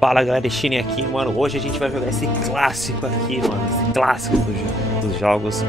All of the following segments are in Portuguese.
Fala galera, Steam aqui, mano. Hoje a gente vai jogar esse clássico aqui, mano. Esse clássico dos, dos jogos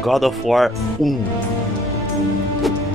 God of War 1.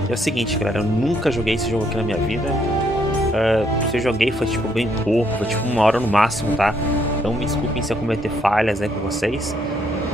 É o seguinte, galera, eu nunca joguei esse jogo aqui na minha vida. Uh, se eu joguei foi tipo bem pouco, foi tipo uma hora no máximo, tá? Então me desculpem se eu cometer falhas aí com vocês.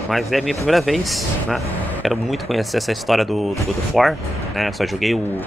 Mas é a minha primeira vez, né? Quero muito conhecer essa história do, do God of War, né? Eu só joguei o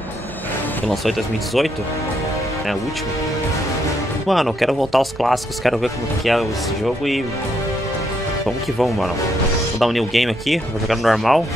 que lançou em 2018, né? O último. Mano, quero voltar aos clássicos, quero ver como que é esse jogo e... Vamos que vamos, mano. Vou dar um new game aqui, vou jogar no normal.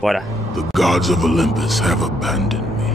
Bora. The gods of Olympus have abandoned me.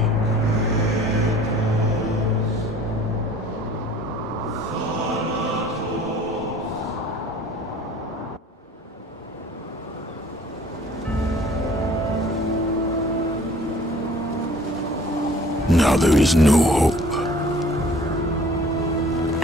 Now there is no hope.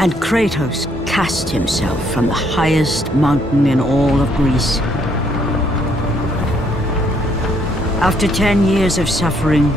And Kratos cast himself from the highest mountain in all of Greece. After ten years of suffering,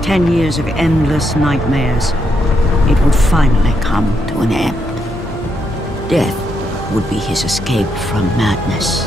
ten years of endless nightmares, it would finally come to an end. Death would be his escape from madness.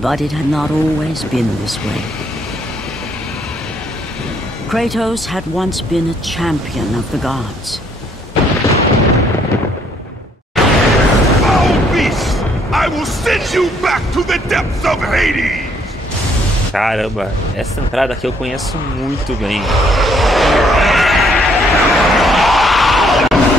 But it had not always been this way. Kratos had once been a champion of the gods. I will send you back to the depths of Hades! Caramba, essa entrada aqui eu conheço muito bem.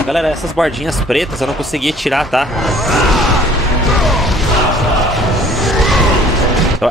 Galera, essas bordinhas pretas eu não consegui tirar, tá?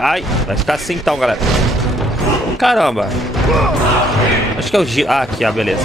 Ai, vai ficar assim então, galera. Caramba. Acho que é o giro. Ah, aqui, ah, beleza.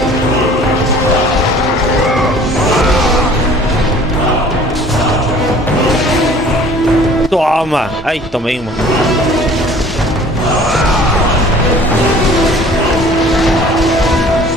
Toma! Ai, tomei uma.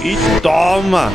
E toma!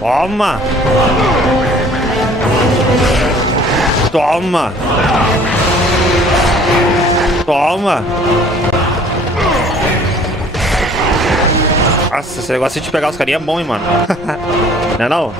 Toma! Toma! Toma! Nossa, esse negócio de pegar os carinha é bom, hein, mano. não é não?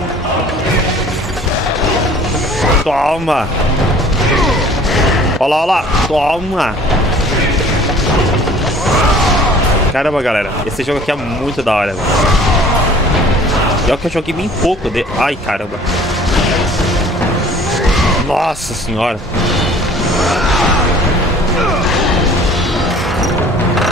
Toma! Olha lá, olha lá! Toma! Caramba, galera. Esse jogo aqui é muito da hora. Pior que eu joguei bem pouco de... Ai, caramba. Nossa senhora.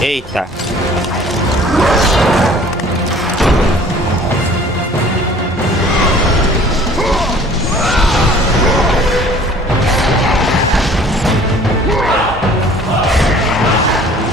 Eita.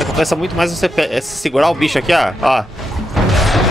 Compensa muito mais você é, segurar o bicho aqui, ó. Ó.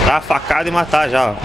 Dar a facada e matar já, ó.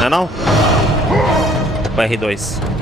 Não é não? O R2.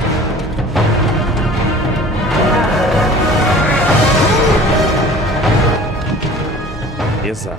Beleza.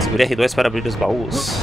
Segure R2 para abrir os baús.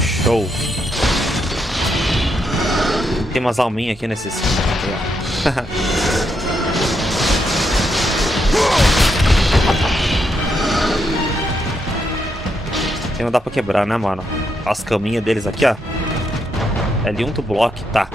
Show. Tem umas alminhas aqui nesses... E não dá pra quebrar, né, mano? As caminhas deles aqui, ó. L1 to block, tá.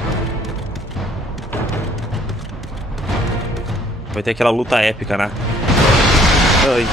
Vai ter aquela luta épica, né? Ai.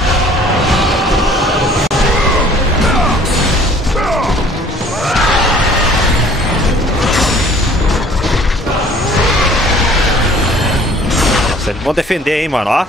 Nossa, eles vão defender, hein, mano, ó.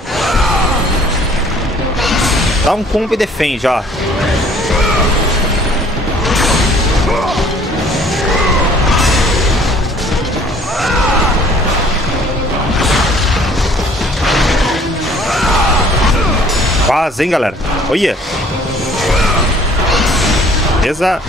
Dá um combo e defende, ó. Quase, hein, galera? Olha. Beleza.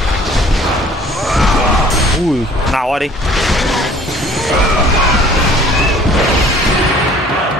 Ui, na hora, hein?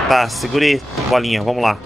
Tá, segurei, bolinha, vamos lá.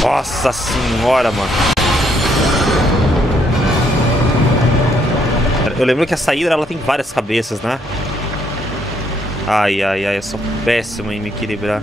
Nossa senhora, mano. Eu lembro que a saída ela tem várias cabeças, né? Ai, ai, ai, eu sou péssimo em me equilibrar.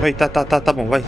Vai, tá, tá, tá, tá bom, vai.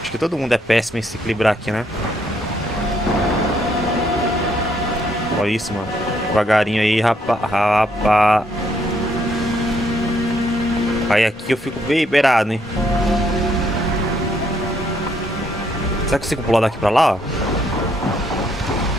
Acho que todo mundo é péssimo em se equilibrar aqui, né? Olha isso, mano. Devagarinho aí, rapa, rapa. Aí aqui eu fico bem beirado, hein? Será que eu consigo pular daqui pra lá?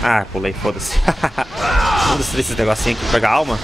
Ah, pulei, foda-se. foda-se esse negocinho aqui, pegar alma.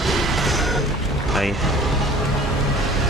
Aí.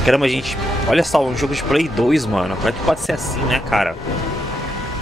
Caramba, gente. Olha só, um jogo de Play 2, mano. Como é que pode ser assim, né, cara?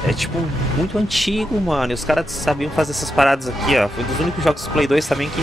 É tipo muito antigo, mano. E os caras sabiam fazer essas paradas aqui, ó. Foi um dos únicos jogos do Play 2 também que.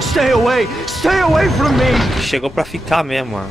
Stay away! Stay away from me! Chegou pra ficar mesmo, mano.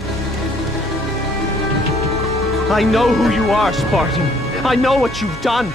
I know who you are, Spartan. I know what you've done.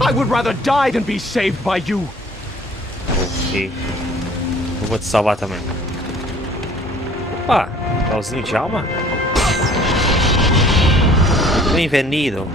I would rather die than be saved by you. Ok. Eu vou te salvar também. Opa, pauzinho de alma? Bem-vindo.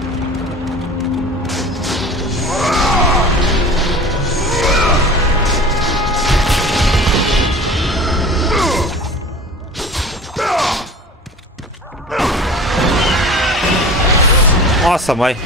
Nossa, mãe.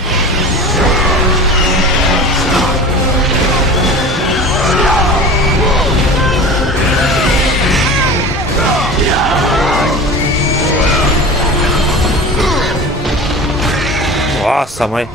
Nossa, mãe.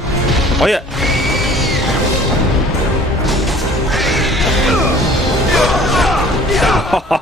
Olha.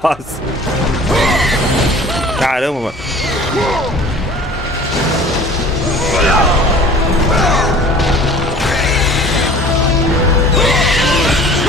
Nossa. Caramba, mano.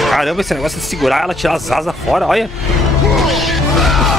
Caramba, esse negócio de segurar ela, tirar as asas fora, olha.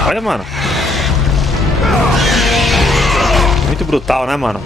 Olha, mano. Muito brutal, né, mano?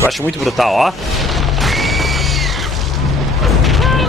Eu acho muito brutal, ó.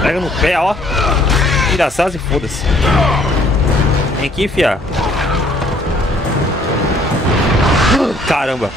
Pega no pé, ó. Tira as asas e foda-se. Vem aqui, fia. Caramba.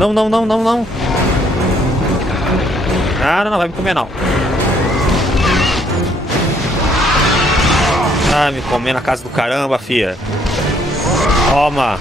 Não, não, não, não, não. Ah, não, não, vai me comer não. Ah, me comer na casa do caramba, fia. Toma.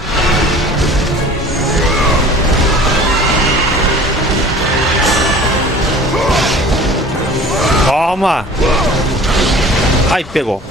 Toma. Ai, pegou.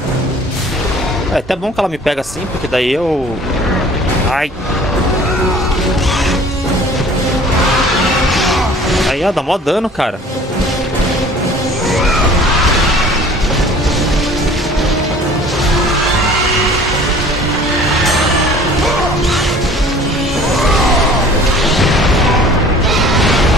É até bom que ela me pega assim, porque daí eu... Ai. Aí, ó, dá mó dano, cara.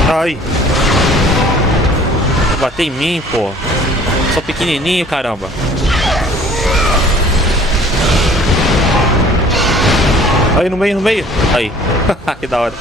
Ai. Bater em mim, pô. Sou pequenininho, caramba. Aí, no meio, no meio. Aí. que da hora.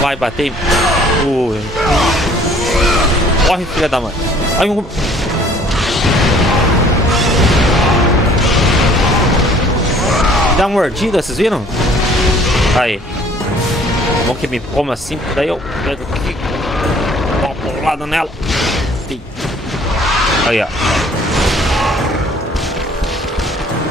Vai bater. Ui. Corre, filha da mãe. Ai, um... Dá uma mordida, vocês viram? Aí. Bom que me come assim, daí eu pego aqui. Dá uma porrada nela. Aí, ó.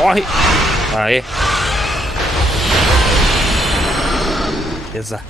Corre. Aí. Beleza.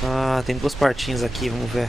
Ah, tem duas partinhas aqui, vamos ver.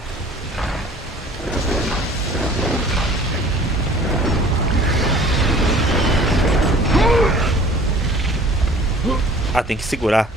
Ah, tem que segurar.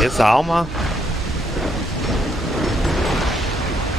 Exalma.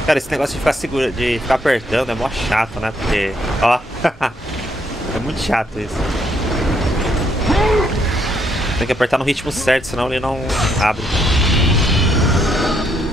Cara, esse negócio de ficar segura, de ficar apertando é mó chato, né? Porque, ó, é muito chato isso. Tem que apertar no ritmo certo, senão ele não abre.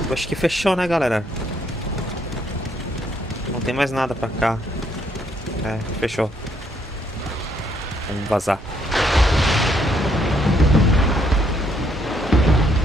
Eu acho que fechou, né, galera? Não tem mais nada pra cá. É, fechou. Vamos vazar.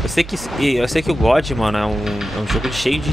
Eu sei que, eu sei que o God, mano, é um, é um jogo cheio de,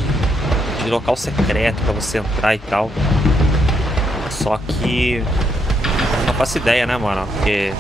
de local secreto pra você entrar e tal. Só que... Não faço ideia, né, mano? Porque...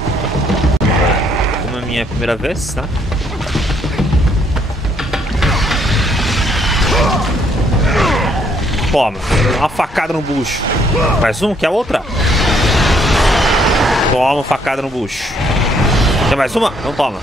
Minha primeira vez, né? Toma. Uma facada no bucho. Mais um? Quer outra? Toma facada no bucho. Quer mais uma? Então toma.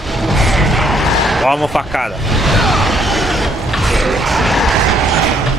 Toma uma facada.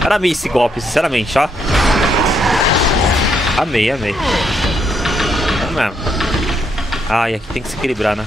Era meio esse golpe, sinceramente, ó. Amei, amei. É mesmo. Ah, e aqui tem que se equilibrar, né?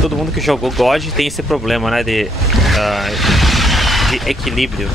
Todo mundo que jogou God tem esse problema, né? De, uh, de equilíbrio.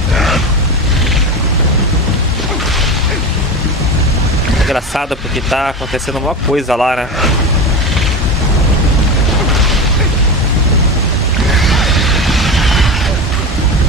É engraçado porque tá acontecendo uma coisa lá, né?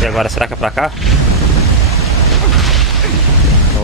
E agora, será que é pra cá?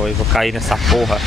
Oi, vou cair nessa porra.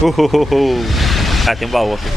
Uhuhu. Ah, tem um baú aqui.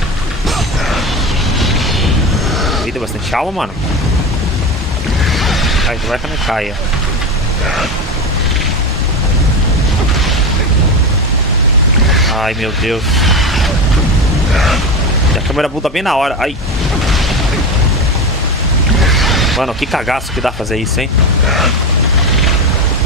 Tem bastante alma, mano. Ai, vai que não caia. Ai, meu Deus. A câmera muda bem na hora. Ai. Mano, que cagaço que dá fazer isso, hein?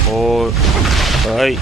Oh. Ai.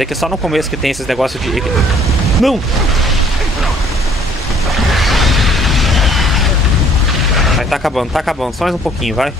Sei que é só no começo que tem esses negócios de... Não! Vai, tá acabando, tá acabando. Só mais um pouquinho, vai.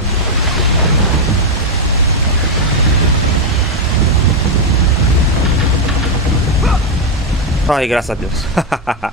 Ai, graças a Deus.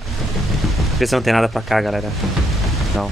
Vê se não tem nada pra cá, galera. Não.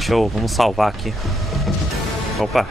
Show, vamos salvar aqui. Opa.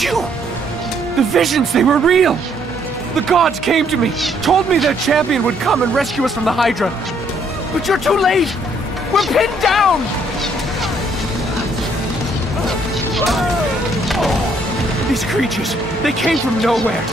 You! The visions, they were real! The gods came to me, told me their champion would come and rescue us from the Hydra. But you're too late! We're pinned down! These creatures, they came from nowhere.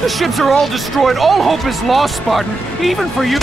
The ships are all destroyed. All hope is lost, Spartan. Even for you.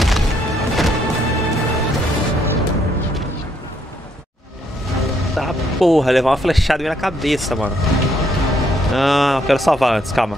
Porra, levar uma flechada na cabeça, mano. Ah, eu quero salvar antes, calma.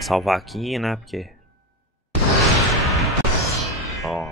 Salvar aqui, né? Porque. Ó.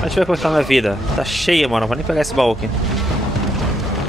Deixa eu ver como está a minha vida. Tá cheia, mano. Não vou nem pegar esse baú aqui.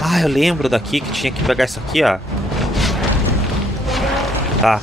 Ah, eu lembro daqui que tinha que pegar isso aqui, ó. Tá.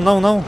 Não, não, não.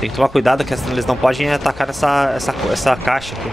Tem que tomar cuidado que eles não podem atacar essa, essa, essa caixa aqui.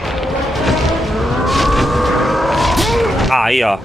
Ah, aí, ó.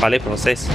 Falei pra vocês.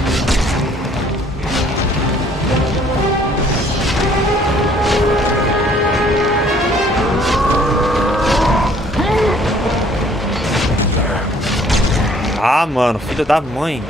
Ah, mano, filho da mãe.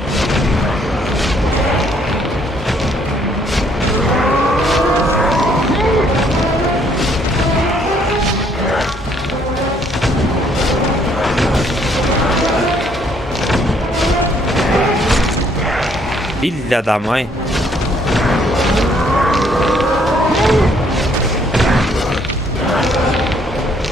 Filha da mãe.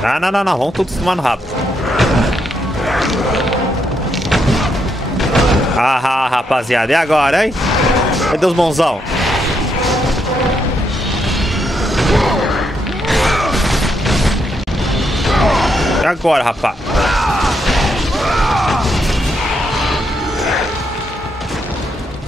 Ah, não, não, não. Vamos todos tomando rápido. Ah, ah, rapaziada. E agora, hein? Cadê os bonzão? E agora, rapaz?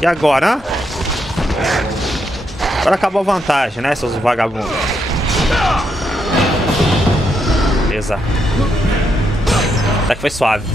E agora? Agora acabou a vantagem, né, seus vagabundos? Beleza. Até que foi suave.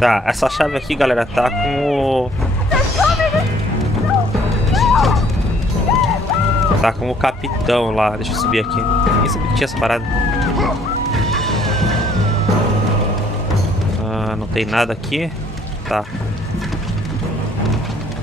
Tá, essa chave aqui, galera, tá com o... Tá com o capitão lá. Deixa eu subir aqui. Nem sabia que tinha essa parada. Ah, não tem nada aqui. Tá.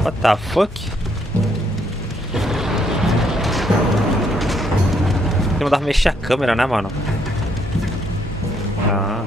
What the fuck? Tem que mandar mexer a câmera, né, mano? Ah.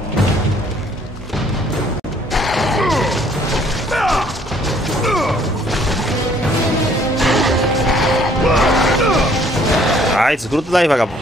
Ai, desgruda daí, vagabundo.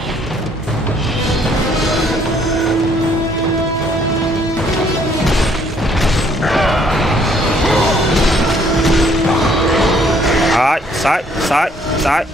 Ai, sai, sai, sai.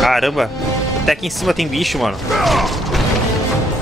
Caramba. Até aqui em cima tem bicho, mano.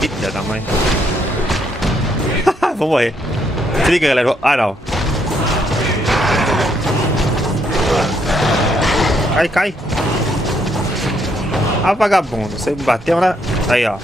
Eita da mãe. Vou morrer. Se liga, galera. Ah, não. Cai, cai. Ah, vagabundo. Você me bateu, né? Aí, ó.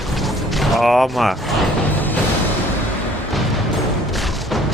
Toma.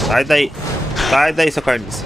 Sai daí. Sai daí, seu carniça.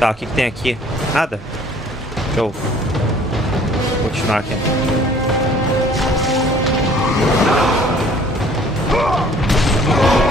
Tá, o que, que tem aqui? Nada? Show. Vou continuar aqui.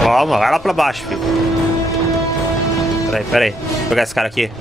Toma, vai lá pra baixo, filho. Peraí, peraí. Vou pegar esse cara aqui.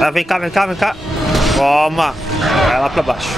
Ah, vem cá, vem cá, vem cá. Toma. Vai lá pra baixo.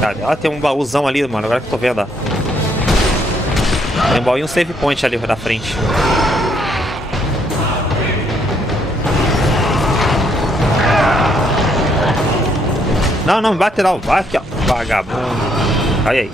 Cadê? Ó, tem um baúzão ali, mano. Agora que eu tô vendo. Tem um baú e um save point ali na frente. Não, não, bate não. Vai aqui, ó. Vagabundo. Aí, aí.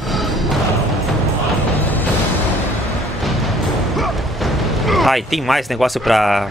Ai, tem mais negócio pra...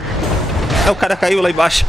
É, o cara caiu lá embaixo.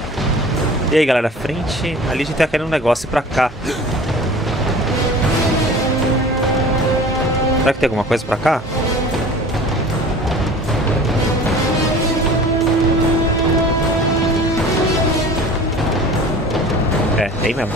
e aí, galera, frente. Ali a gente tá querendo um negócio pra cá. Será que tem alguma coisa pra cá? É, tem mesmo.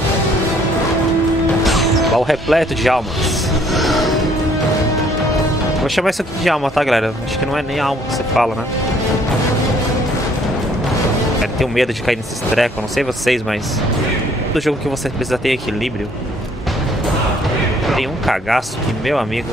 Baú repleto de almas. Vou chamar isso aqui de alma, tá, galera? Acho que não é nem alma que você fala, né? É, tenho medo de cair nesses trecos, não sei vocês, mas... Todo jogo que você precisa ter equilíbrio. Tem um cagaço que, meu amigo...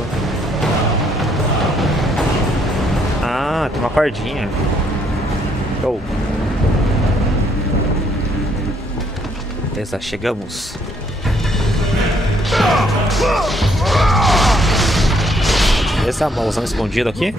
Ah, tem uma cordinha. Show. Beleza, chegamos. Beleza, baúzão escondido aqui.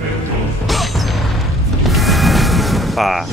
Opa.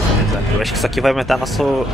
Eu acho que isso aqui vai aumentar nosso...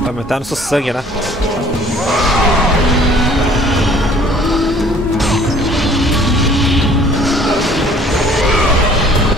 Vai aumentar nosso sangue, né?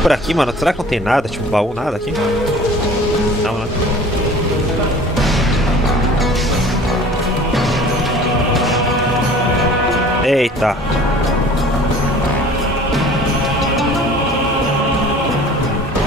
Por aqui, mano. Será que não tem nada? Tipo, baú, nada aqui? Não, né? Eita.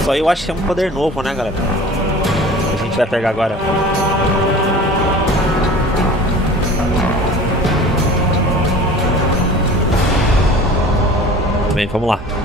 Só eu acho que é um poder novo, né, galera? A gente vai pegar agora. Bem, vamos lá.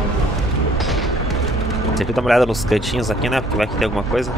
Dá uma olhada nos cantinhos aqui, né? Porque vai que tem alguma coisa.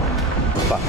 Opa.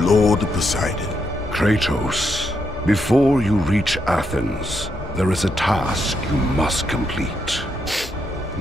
Lord Poseidon, Kratos, before you reach Athens, there is a task you must complete.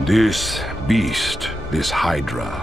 This beast, this Hydra,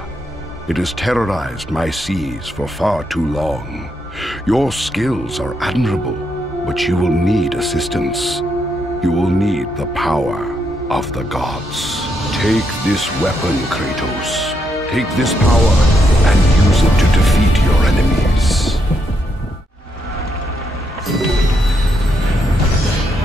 it has terrorized my seas for far too long. Your skills are admirable, but you will need assistance. You will need the power of the gods. Take this weapon, Kratos. Take this power and use it to defeat your enemies.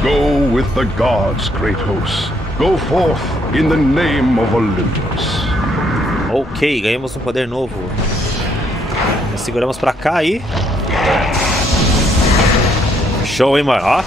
Go with the gods, Kratos. Go forth in the name of Olympus. Ok, ganhamos um poder novo. Seguramos pra cá aí. Show, hein, mano? Ó.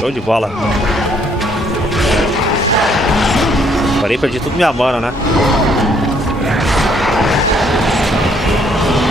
Show de bola. Parei, perdi tudo minha mana, né?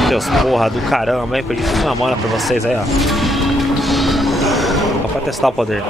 Deus, porra do caramba, hein? Perdi tudo minha mana pra vocês aí, ó. Só pra testar o poder.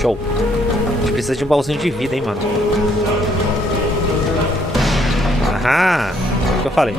Show. A gente precisa de um baúzinho de vida, hein, mano. Aham. O que eu falei?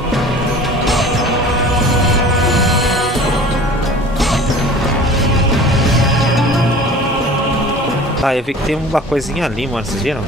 Tá, eu vi que tem uma coisinha ali, mano. Vocês viram?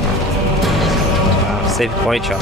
Save point, ó.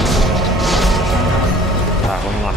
Tá, vamos lá.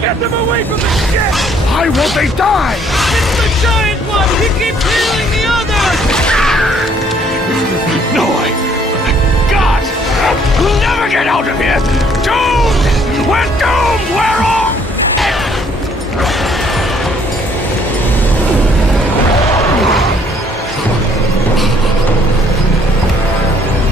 Get them away from the ship! Why won't they die? It's the giant one! He keeps healing the others! No, I... God! We'll never get out of here! Doomed! We're doomed! We're all...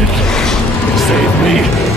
it. Save me.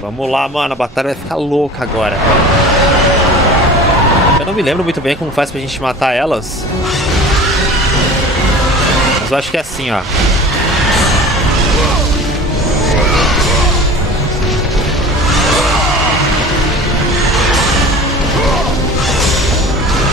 Vamos lá, mano. A batalha vai ficar louca agora. Não me lembro muito bem como faz pra gente matar elas. Mas eu acho que é assim, ó.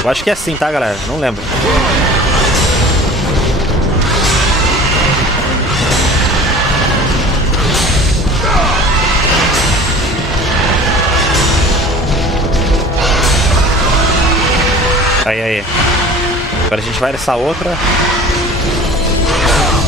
Eu acho que é assim, tá, galera? Não lembro. Aí, aí. Agora a gente vai nessa outra.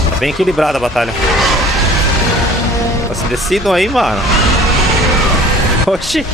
Tá bem equilibrada a batalha. Se decidam aí, mano. Oxi.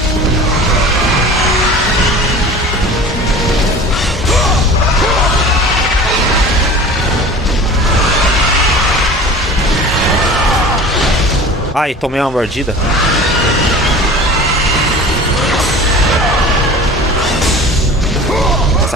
Ai, tomei uma mordida.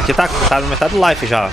Aqui tá, tá na metade do life já.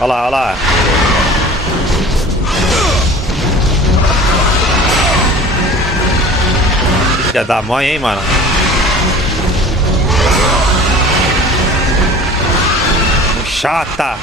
Olha lá, olha lá. Filha da mãe, hein, mano. Chata.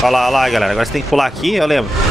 Olha lá, olha lá, galera. Agora você tem que pular aqui, eu lembro.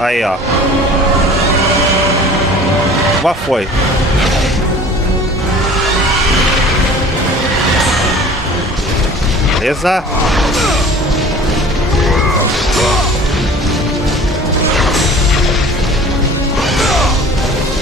Aí, ó. Uma foi. Beleza?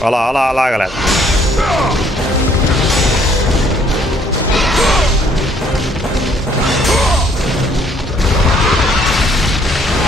Olha lá, olha lá, olha lá, galera.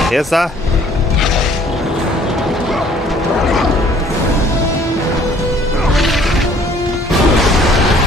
Beleza?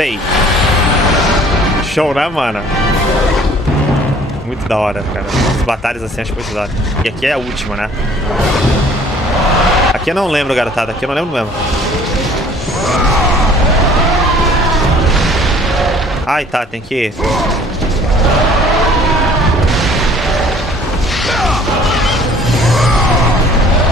Tem. Show, né, mano? Muito da hora, cara. As batalhas assim, acho muito da hora. E aqui é a última, né? Aqui eu não lembro, garotada. Aqui eu não lembro mesmo. Ai, tá, tem que...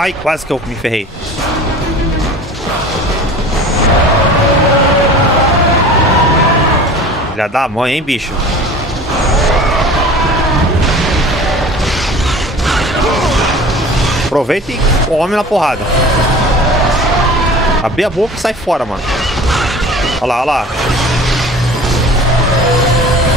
Ai, quase que eu me ferrei. Filha da mãe, hein, bicho? Aproveita e come na porrada. Abrir a boca e sai fora, mano. Olha lá, olha lá.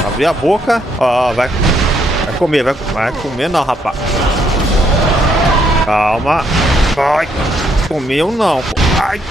Abrir a boca. Ó, vai. Vai comer, vai, vai comer não, rapaz. Calma. Ai. Comeu não. Ai.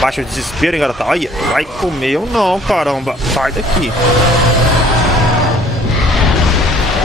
Baixa o desespero, hein, garota. Olha, vai comer ou não, caramba. Sai daqui.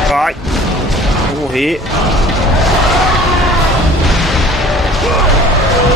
Vai. Morrer.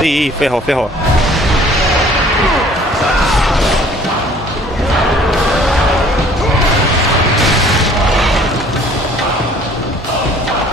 Ih, ferrou, ferrou.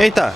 Eita.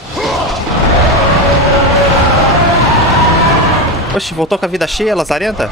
Oxe, voltou com a vida cheia, lazarenta?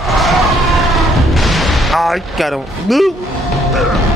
Ai, caramba. Não.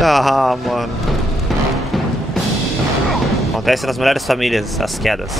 Ah, mano. Acontece nas melhores famílias, as quedas.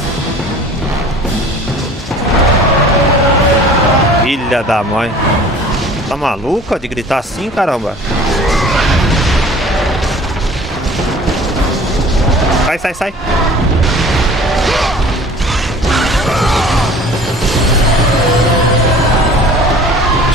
Filha da mãe. Tá maluca de gritar assim, caramba? Sai, sai, sai.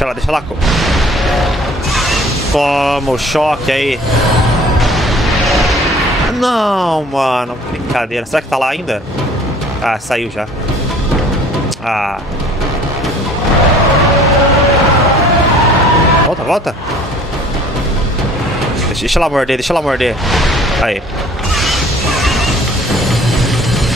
Deixa lá, deixa lá. Toma o choque aí. Não, mano. Brincadeira. Será que tá lá ainda? Ah, saiu já. Ah. Volta, volta. Deixa, deixa ela morder, deixa ela morder. Aí.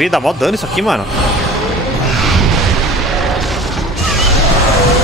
Ih, dá mó dano isso aqui, mano.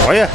Olha.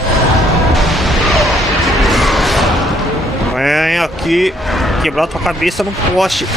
Vem aqui. Quebrar tua cabeça no poste.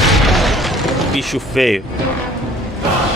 Bicho feio.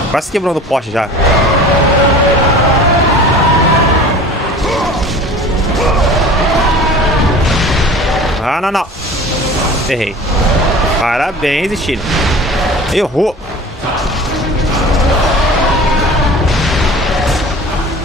Quase quebrando o poste já. Ah, não, não. Errei. Parabéns, Stine. Errou.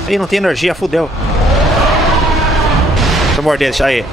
Ih, não tem energia, fudeu. Deixa eu morder, deixa aí.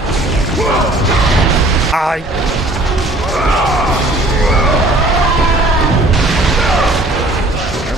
Ai.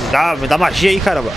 Me dá, me dá magia aí, caramba.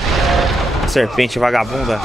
Serpente vagabunda.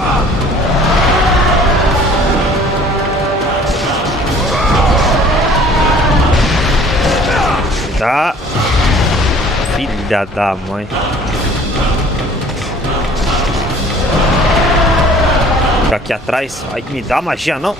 Tá. Filha da mãe. Fica aqui atrás. Ai, me dá magia, não.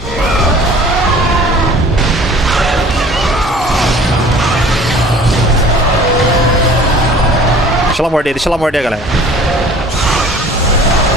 Deixa ela morder, deixa ela morder, galera.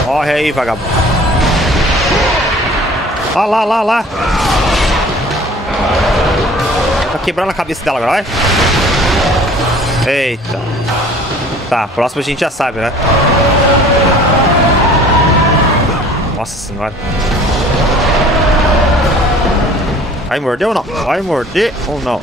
Morre aí, vagabundo. Olha lá, lá, lá. Tá quebrando a cabeça dela agora, vai. Eita. Tá, próximo a gente já sabe, né? Nossa senhora. Vai morder ou não? Vai morder ou não?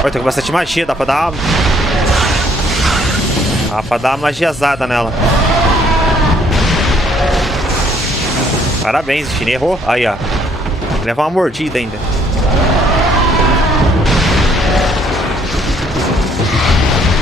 Olha, tem bastante magia, dá pra dar... Dá pra dar uma magiazada nela. Parabéns, Chine errou. Aí, ó. Leva uma mordida ainda.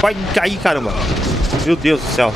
Vai cair, caramba. Meu Deus do céu.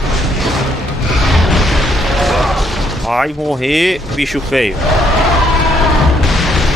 Vai morrer, bicho feio.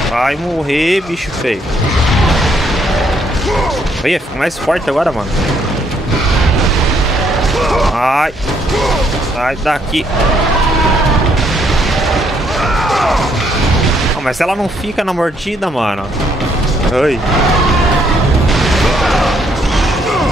Vai morrer, bicho feio. Aí, fica mais forte agora, mano. Ai. Sai daqui. Mas ela não fica na mordida, mano. Ai.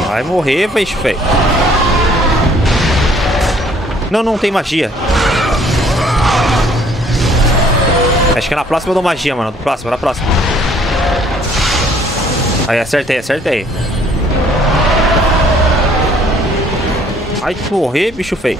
Vai morrer, bicho feio. Não, não tem magia. Acho que na próxima eu dou magia, mano. Próxima, na próxima. Aí, acertei, acertei. Ai, morrer, bicho feio.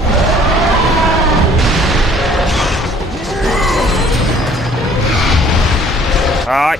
Ai.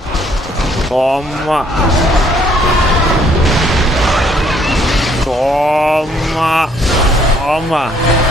Toma. Toma. Toma.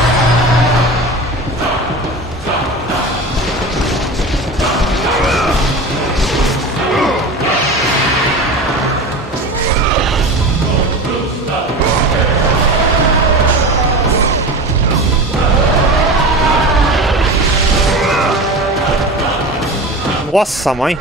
Nossa, mãe.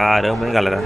Caramba, hein, galera.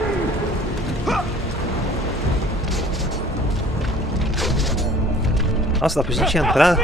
Nossa, dá pra gente entrar?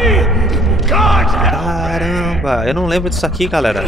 Caramba, eu não lembro disso aqui, galera.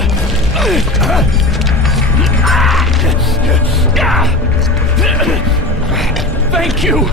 Thank you!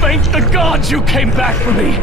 Thank the gods you came back for me!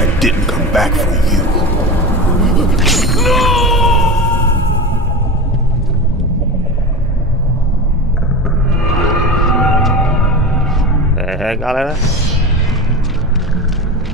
I didn't come back for you. Galera.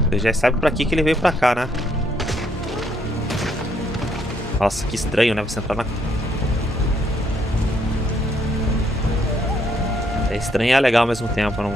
Você já sabe pra que, que ele veio pra cá, né? Nossa, que estranho, né? Você entrar na... É estranho e é legal ao mesmo tempo. Não...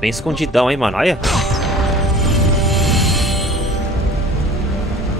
Bem escondidão, hein, mano? Olha.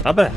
Abra.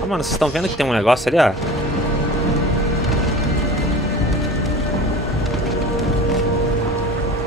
Ah, mano, vocês estão vendo que tem um negócio ali, ó?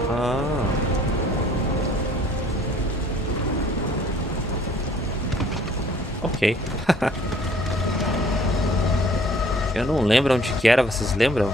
Ah. Ok. Eu não lembro onde que era, vocês lembram?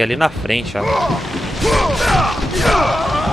É ali na frente, ó.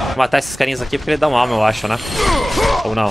Vou matar esses carinhas aqui porque ele dá um alma, eu acho, né? Ou não?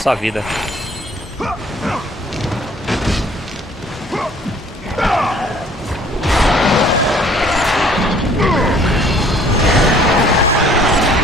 Sua vida.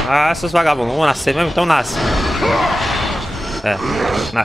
Ah, seus vagabundos, vamos nascer mesmo? Então nasce. É, na,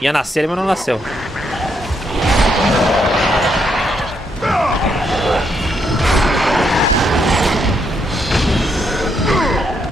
ia nascer, mas não nasceu.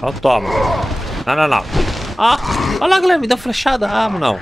Então toma. Não, não, não. Ah, olha lá, galera, me flechada. Ah, não.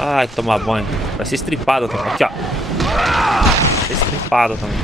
Ai, tomar banho. Vai ser estripado também. Aqui, ó. Vai ser estripado também.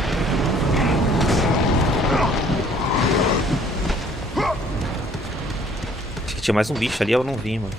Acho que tinha mais um bicho ali, eu não vi, mano.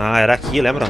Ah, era aqui, lembra?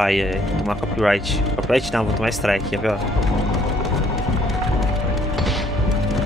Ai, ai, tomar copyright. Copyright não, vou tomar strike, quer ver, ó.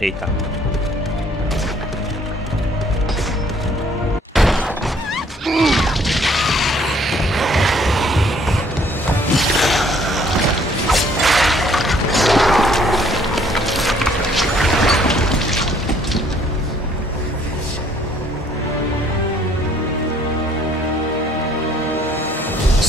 Eita.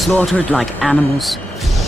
Slaughtered like animals,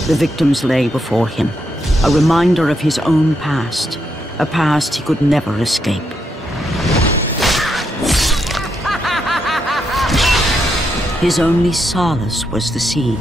the victims lay before him, a reminder of his own past, a past he could never escape. His only solace was the sea,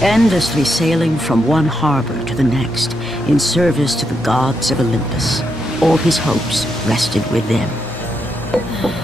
endlessly sailing from one harbor to the next in service to the gods of Olympus. All his hopes rested with them.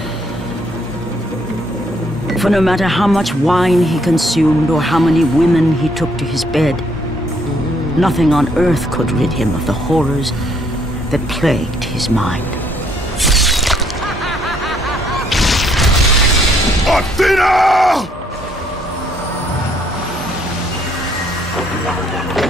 For no matter how much wine he consumed or how many women he took to his bed, nothing on earth could rid him of the horrors that plagued his mind. Athena!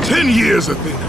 Ten years, Athena.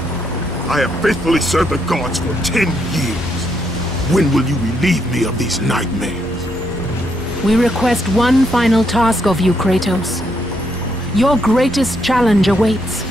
I have faithfully served the gods for ten years. When will you relieve me of these nightmares? We request one final task of you, Kratos. Your greatest challenge awaits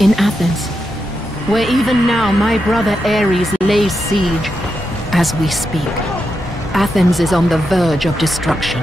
in Athens, where even now my brother Ares lays siege as we speak. Athens is on the verge of destruction.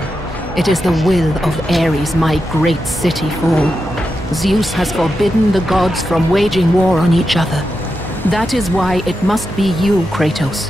It is the will of Ares my great city fall. Zeus has forbidden the gods from waging war on each other. That is why it must be you, Kratos.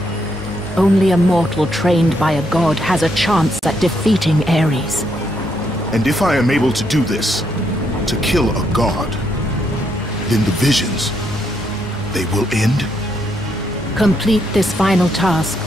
Only a mortal trained by a god has a chance at defeating Ares. And if I am able to do this, to kill a god, then the visions, they will end? Complete this final task,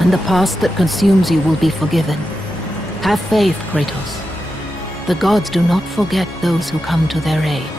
and the past that consumes you will be forgiven. Have faith, Kratos. The gods do not forget those who come to their aid.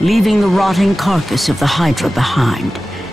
Leaving the rotting carcass of the Hydra behind,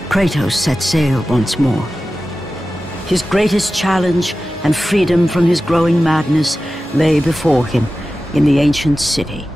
Kratos set sail once more. His greatest challenge and freedom from his growing madness lay before him in the ancient city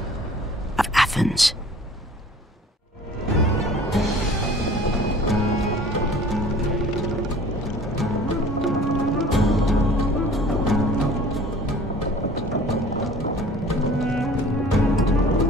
of Athens.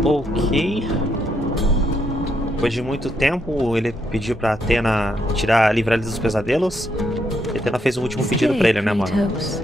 Ok. Depois de muito tempo, ele pediu pra Atena tirar, livrar ele dos pesadelos. E Atena fez um último pedido pra ele, né, mano? Kratos.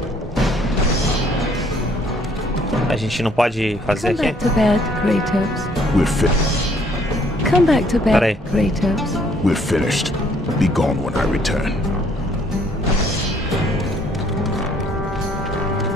A gente não pode fazer Come aqui? back to bed, Kratos. We're fi- Come back to bed, Peraí. Kratos. we're finished. Be gone when I return.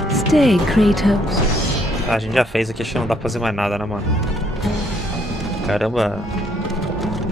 Stay, Kratos. Ah, a gente já fez aqui, acho que não dá pra fazer mais nada, né, mano? Caramba.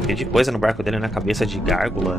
Que de coisa no barco dele, né? Cabeça de gárgula.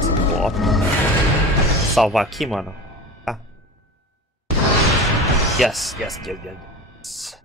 Ciclope. Salvar aqui, mano. Tá. Yes, yes, yes, yes.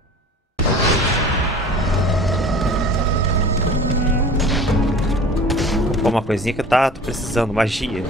Uma coisinha que tá, tô precisando. Magia.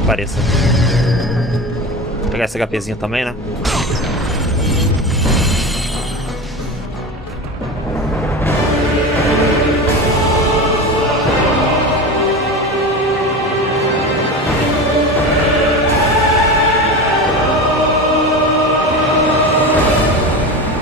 Que pareça. Vou pegar esse HPzinho também, né?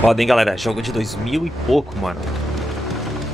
Foda, hein, galera? Jogo de 2000 e pouco, mano.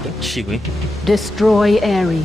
Antigo, hein? Destroy Ares,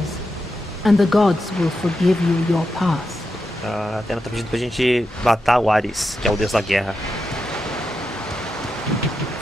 and the gods will forgive you your past. A Atena tá pedindo pra gente matar o Ares, que é o deus da guerra.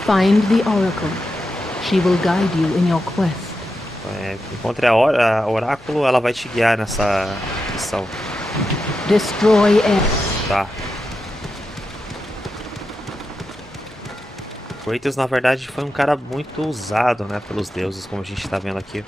Find the Oracle. She will guide you in your quest. É, encontre a, hora, a oráculo, ela vai te guiar nessa missão. Destroy Ares. Tá. Kratos, na verdade, foi um cara muito usado, né, pelos deuses, como a gente tá vendo aqui.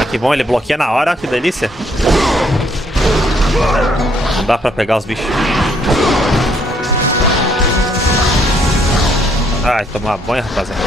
Ah, que bom, ele bloqueia na hora, que delícia. Dá pra pegar os bichos. Ai, tomar banho, rapaziada.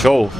Show.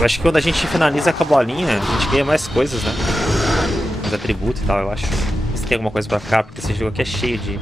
Eu acho que quando a gente finaliza com a bolinha, a gente ganha mais coisas, né? Mais atributo e tal, eu acho. Tem alguma coisa pra cá, porque esse jogo aqui é cheio de...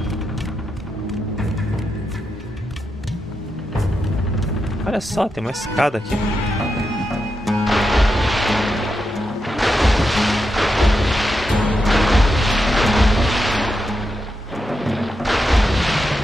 Olha só, tem uma escada aqui.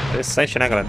Interessante, né, galera?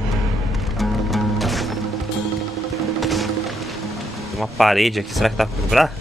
Tem uma parede aqui, será que dá pra quebrar?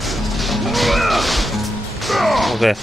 Vamos ver.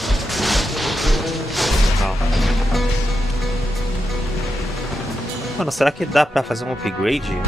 Mano, será que dá pra fazer um upgrade?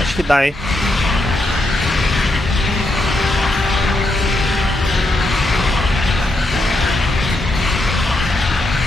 Acho que dá, hein?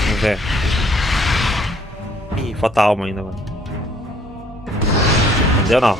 Vamos ver. Ih, falta alma ainda, mano. Não deu não.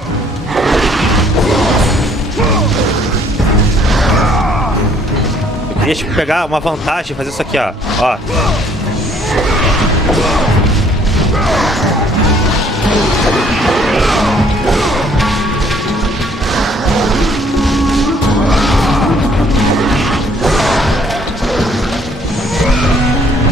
Deixa eu pegar uma vantagem fazer isso aqui, ó. Ó.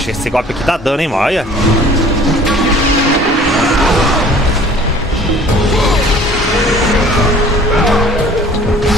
Esse golpe aqui dá dano, hein, Maia?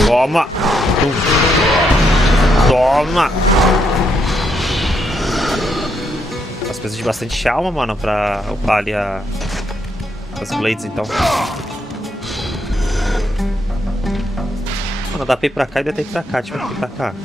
Toma! Toma. Nós precisamos de bastante alma, mano, pra upar ali a... as blades, então. Mano, dá pra ir pra cá e dá pra ir pra cá. Deixa eu ir pra cá.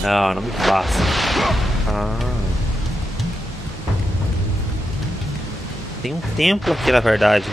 Não, não me faça. Ah. Tem um templo aqui, na verdade.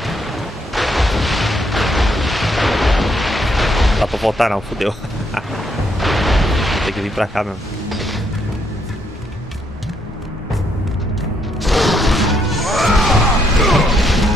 Dá pra voltar não, fodeu. Tem que vir pra cá mesmo.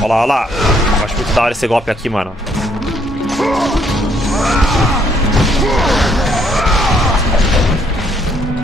Olha lá, olha lá. Eu acho muito da hora esse golpe aqui, mano.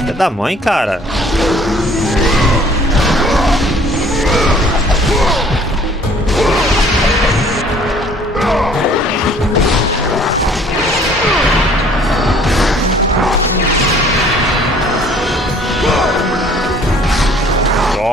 É da mãe, cara.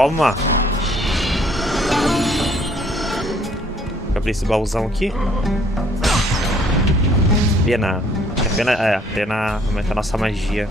Toma. Vou abrir esse baúzão aqui. Pena. A pena. É, pena aumenta a nossa magia.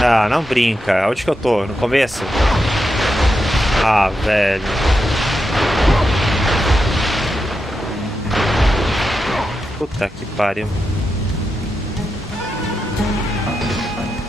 Ah, não brinca. Onde que eu tô? No começo? Ah, velho. Puta que pariu.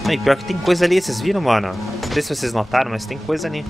E pior que tem coisa ali, vocês viram, mano? Não sei se vocês notaram, mas tem coisa ali.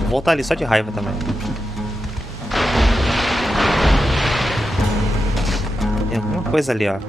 Vou voltar ali só de raiva também. Tem alguma coisa ali, ó.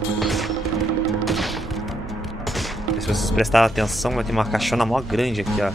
Se vocês prestarem atenção, vai ter uma caixona mó grande aqui, ó.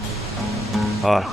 Ó.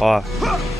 Ó.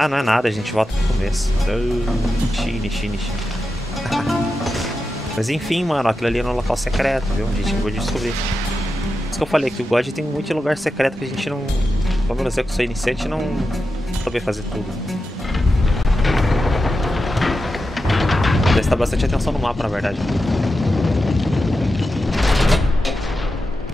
Ah, não é nada, a gente volta pro começo. Chine, chine, chine. Mas enfim, mano, aquilo ali é no local secreto, viu? A gente acabou de descobrir. Isso que eu falei, que o God tem muito lugar secreto que a gente não... Como eu sei que eu sou iniciante, não saber fazer tudo. Prestar bastante atenção no mapa, na verdade.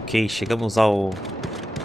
Ok, chegamos ao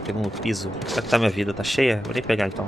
segundo piso. É que tá minha vida? Tá cheia? Vou nem pegar então.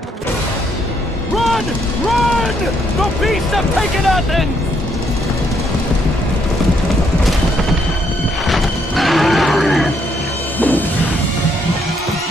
Run! Run! The beasts have taken Athens!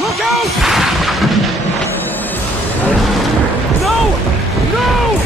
Look out! No! No!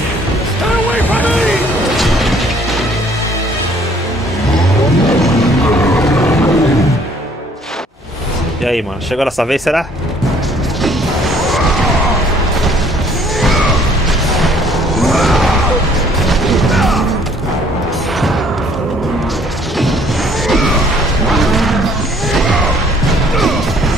Stay away from me! E aí, mano? Chegou dessa vez, será?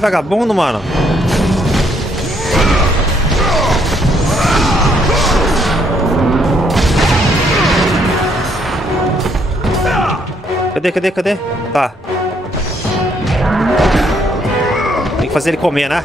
Vagabundo, mano. Cadê, cadê, cadê? Tá. Tem que fazer ele comer, né?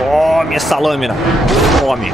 Come essa lâmina. Come.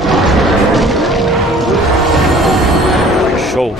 Show.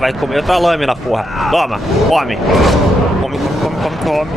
Vai comer outra lâmina, porra. Toma, come. Come, come, come, come, come.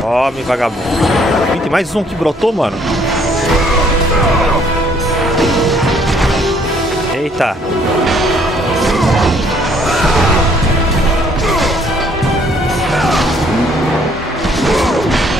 Come, vagabundo. Ih, tem mais um que brotou, mano. Eita.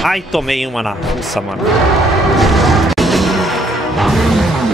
Ai, tomei uma na fuça, mano.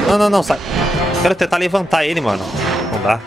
Não, não, não, sai. Quero tentar levantar ele, mano. Não dá.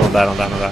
Não dá, não dá, não dá.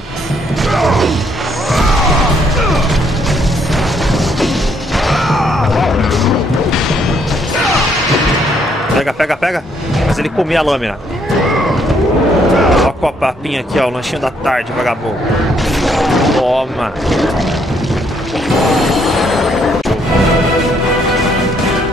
Pega, pega, pega. Mas ele comer a lâmina. Ó, papinho aqui, ó. O lanchinho da tarde, vagabundo. Toma.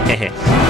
Como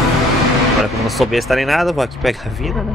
não sou besta nem nada, vou aqui pegar a vida, né?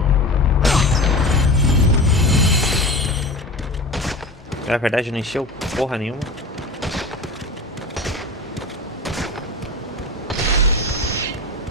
Na verdade, não encheu porra nenhuma.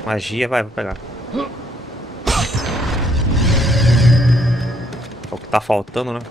Magia, vai, vou pegar. É o que tá faltando, né?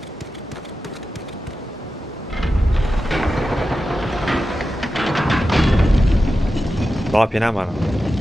Top, né, mano?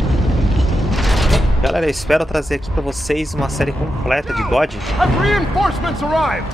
Galera, eu espero trazer aqui pra vocês uma série completa de God.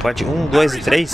God 1, 2 e 3.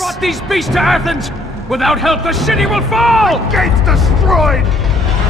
Without help, the city will fall! The gate's destroyed!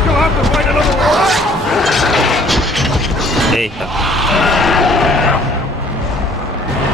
You'll have to find another way! Eita.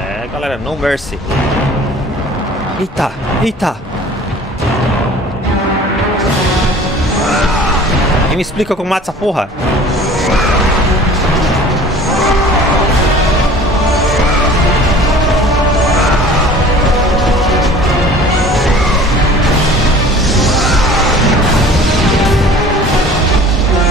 É, galera, no mercy. Eita, eita. Quem me explica como mata essa porra?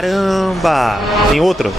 Caramba! Tem outro?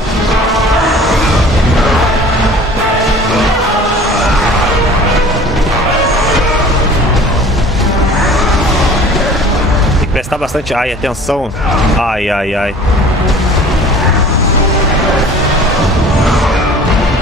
Tem que prestar bastante ai, atenção. Ai, ai, ai.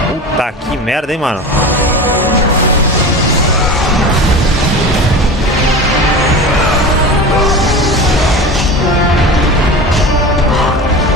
Puta que merda, hein, mano.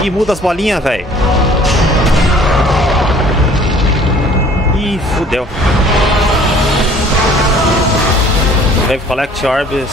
Ih, muda as bolinhas, velho. Ih, fudeu. Wave Collect Orbs.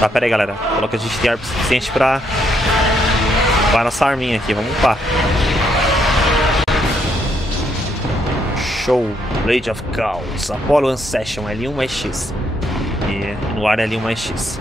Tá, pera aí, galera. Falou que a gente tem orb suficiente pra... Pra nossa arminha aqui. Vamos upar. Show. Blade of Chaos. Apollo Ancestion. L1 mais X. E no ar L1 mais X.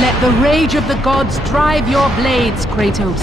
Let the rage of the gods drive your blades, Kratos.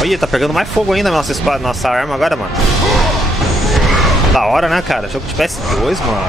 Olha, tá pegando mais fogo ainda nossa espada, nossa arma agora, mano. Da hora, né, cara? Jogo de PS2, mano.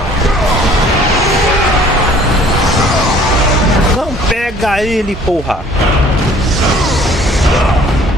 Não pega ele, porra.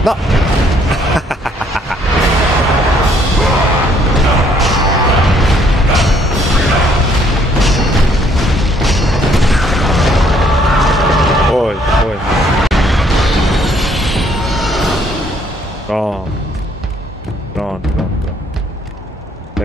Não.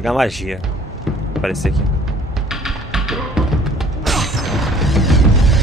Vou pegar magia. Aparecer aqui.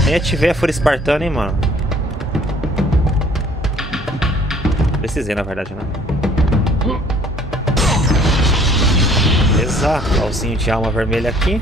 Nem ativer a fúria espartana, hein, mano. Precisei, na verdade, né? Beleza. Alcinho de alma vermelha aqui.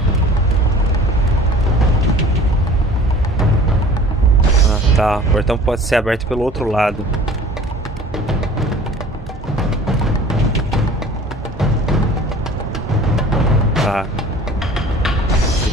Tá, o portão pode ser aberto pelo outro lado.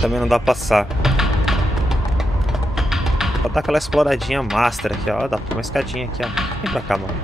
Também não dá pra passar. Vou dar aquela exploradinha master aqui, ó. Dá uma escadinha aqui, ó. Vem pra cá, mano.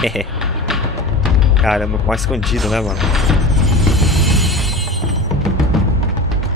Caramba, mais escondido, né, mano?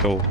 Show.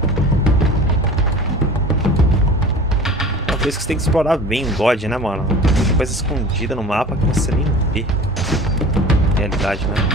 Por isso que você tem que explorar bem o God, né, mano? Tem coisa escondida no mapa que você nem vê. Realidade, né?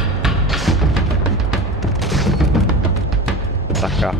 Cá.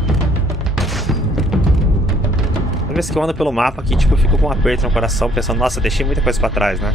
Toda vez que eu ando pelo mapa aqui, tipo, eu fico com um aperto no coração, pensando, nossa, deixei muita coisa pra trás, né?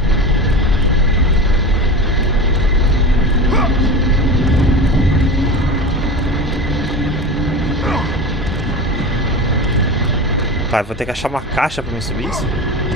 Tá, eu vou ter que achar uma caixa pra me subir isso?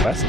Essa?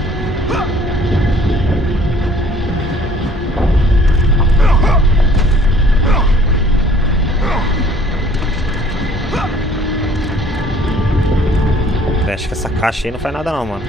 Velho. Acho que essa caixa aí não faz nada não, mano.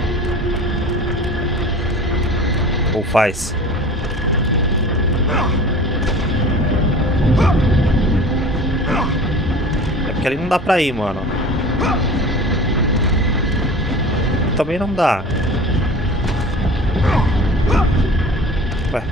Ou faz? É porque ali não dá pra ir, mano. Também não dá. Ué.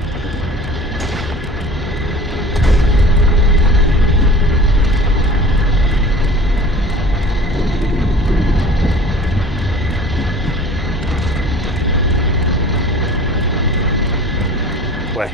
Ué.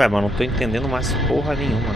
Ué, mano, não tô entendendo mais porra nenhuma.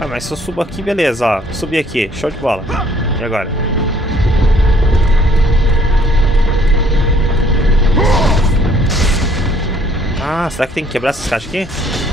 Ah, mas se eu subo aqui, beleza, ó. Subi aqui, show de bola. E agora? Ah, será que tem que quebrar essas caixas aqui?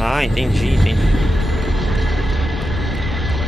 Ah, entendi, entendi.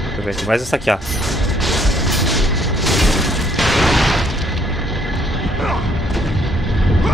Deixa eu ver, tem mais essa aqui, ó.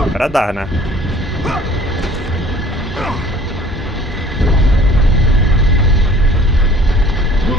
Agora dá, né?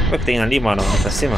O que tem ali, mano? Pra cima?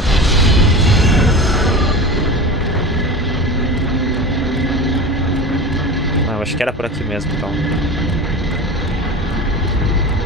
Ah, eu acho que era por aqui mesmo, então.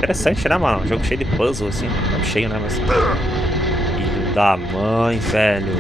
Interessante, né, mano? Um jogo cheio de puzzle, assim. Não cheio, né, mas... Filho da mãe, velho.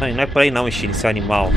Não, não é por aí não, Steam, seu animal.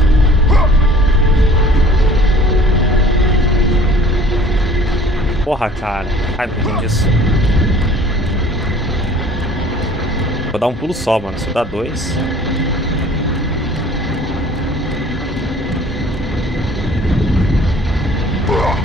Porra, cara. Ai, não entendi isso. Vou dar um pulo só, mano. Se eu dar dois...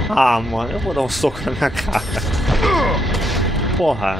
Ah, mano, eu vou dar um soco na minha cara. Porra.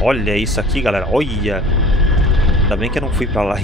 Olha isso aqui, galera. Olha. Ainda bem que eu não fui pra lá.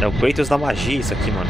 É o Kratos da magia isso aqui, mano.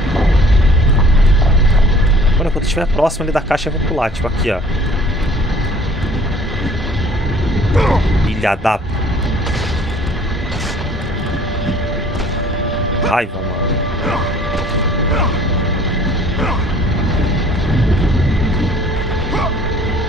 Mano, quando estiver próximo ali da caixa eu vou pular, tipo aqui, ó. Ilha da... Raiva, mano.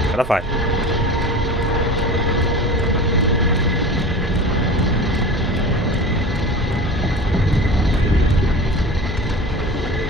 Agora vai.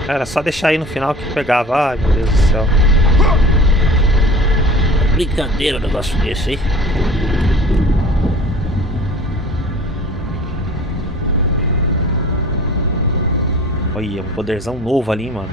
Era só deixar aí no final que pegava. Ai, meu Deus do céu. Brincadeira um negócio desse, hein? Olha, um poderzão novo ali, mano.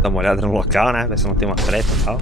Dá uma olhada no local, né? Ver se não tem uma treta e tal.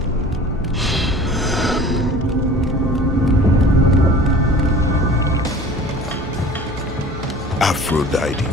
Aphrodite.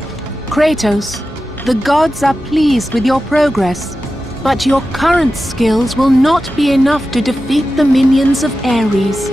Kratos, the gods are pleased with your progress, but your current skills will not be enough to defeat the minions of Ares.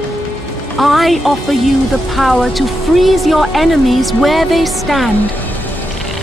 I offer you the power to freeze your enemies where they stand,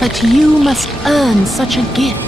but you must earn such a gift.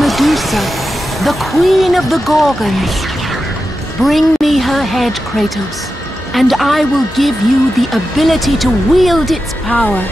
Medusa, the queen of the Gorgons. Bring me her head, Kratos, and I will give you the ability to wield its power.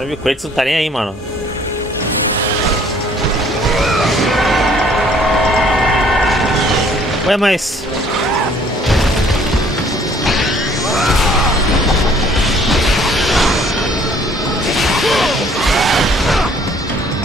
O Kratos não tá nem aí, mano. Ué, mas...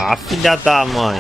Ah, filha da mãe.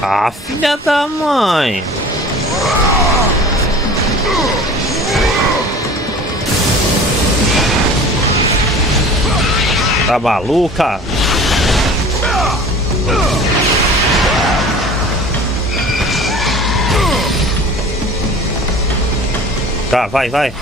Ah, filha da mãe. Tá maluca? Tá, vai, vai.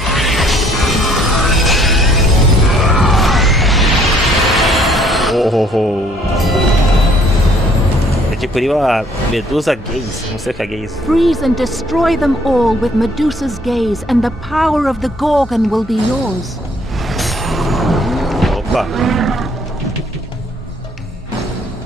Oh, oh, oh. Adquiriu a Medusa Gaze. Não sei o que é Gaze. Freeze and destroy them all with Medusa's gaze, and the power of the Gorgon will be yours. Opa.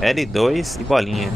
L2 e bolinha.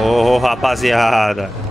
Oh, rapaziada.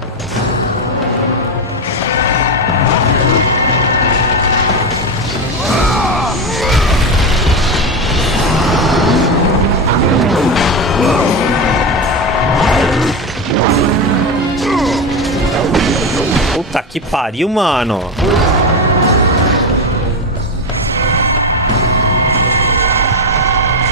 Puta que pariu, mano.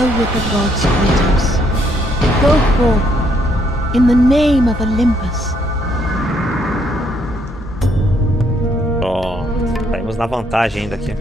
Go with the gods, Kratos. Go forth in the name of Olympus. Pronto. Saímos na vantagem ainda aqui.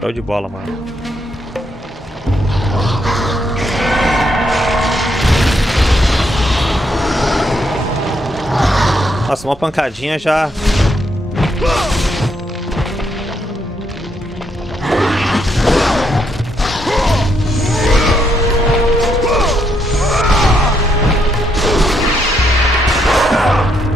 Show de bola, mano. Nossa, uma pancadinha já.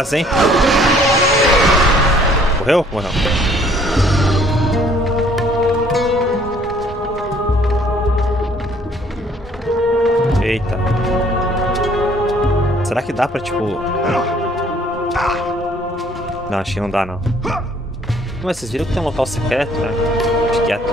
Quase, hein? Morreu? Morreu. Eita. Será que dá pra, tipo... Não, acho que não dá, não. Mas vocês viram que tem um local secreto, né? Quieto.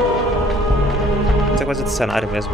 Isso é coisa do cenário mesmo.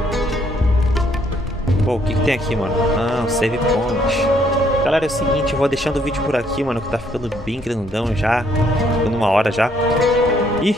Pô, o que, que tem aqui, mano? Ah, um save point. Galera, é o seguinte, eu vou deixando o vídeo por aqui, mano, que tá ficando bem grandão já. Ficando uma hora já. E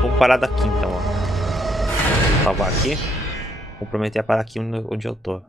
vamos parar daqui, então, ó. Vou salvar aqui. Vou prometer parar aqui onde eu tô.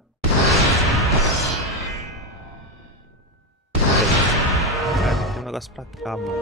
Tem um negócio pra cá, mano.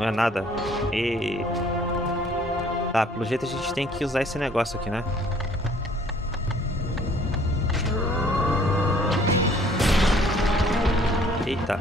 Não é nada. E... Tá, pelo jeito a gente tem que usar esse negócio aqui, né? Eita.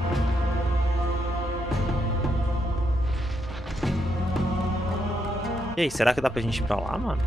E aí, será que dá pra gente ir pra lá, mano?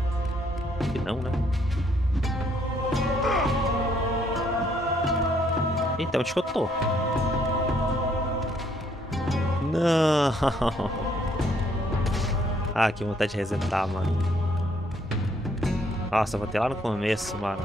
Acho que não, né? Então, onde que eu tô? Não! Ah, que vontade de resetar, mano. Nossa, vou ter lá no começo, mano.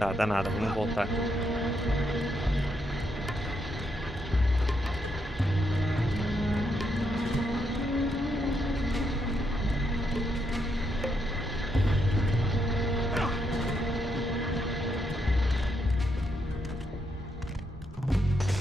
Tá, dá nada, vamos voltar aqui.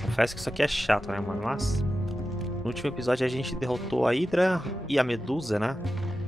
Confesso que isso aqui é chato, né, mano? Mas no último episódio a gente derrotou a Hydra e a Medusa, né?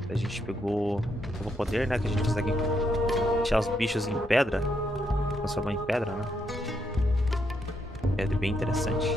A gente pegou o poder, né? Que a gente consegue deixar os bichos em pedra. Transformar em pedra, né? É bem interessante.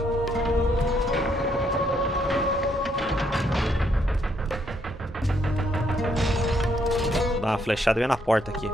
Vou dar uma flechada bem na porta aqui.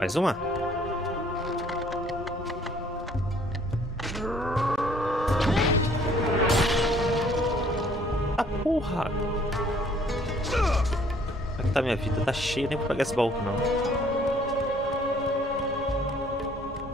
Mais uma? Porra! Tá minha vida? Tá cheia, nem vou pegar esse baú não.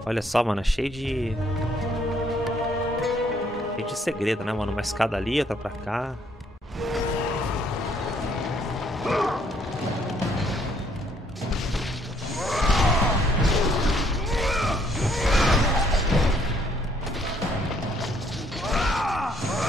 Olha só, mano, cheio de... Cheio de segredo, né, mano? Uma escada ali, outra pra cá.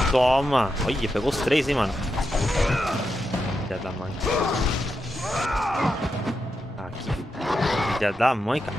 Toma! Olha, pegou os três, hein, mano. Filha da mãe. Aqui. Filha da mãe, cara.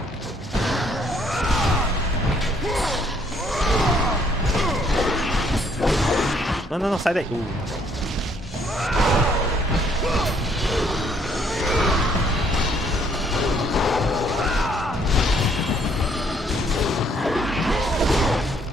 Não, não, não, sai daí. Uh.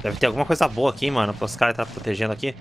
Deve ter alguma coisa boa aqui, mano, para os caras estar tá protegendo aqui.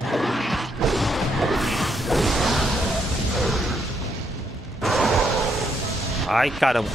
Ai, caramba.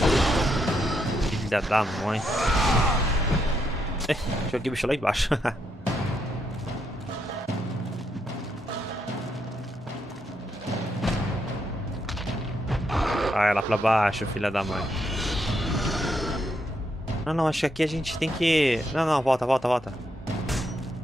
Filha da mãe. Eh, joguei o bicho lá embaixo. ah, lá pra baixo, filha da mãe. Não, não, acho que aqui a gente tem que... Não, não, volta, volta, volta.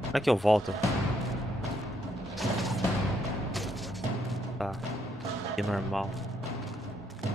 Como é que eu volto? Tá. Aqui normal.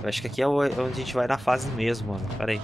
Eu acho que aqui é onde a gente vai na fase mesmo, mano. Pera aí.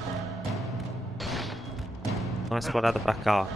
Dá uma explorada pra cá, ó.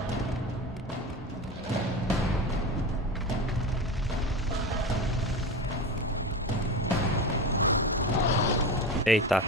Eita.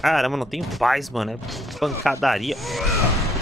Caramba, não tenho paz, mano. É pancadaria.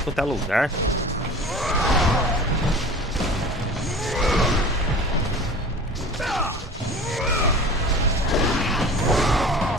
Quanto é lugar.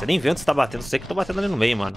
Nem vê onde você tá batendo. Sei que tô batendo ali no meio, mano.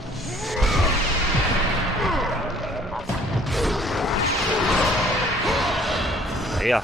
Aí, ó.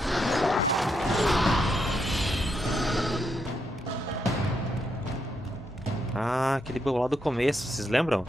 Ah, aquele baú lá do começo, vocês lembram?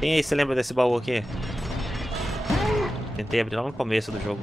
Quem aí se lembra desse baú aqui? Tentei abrir lá no começo do jogo.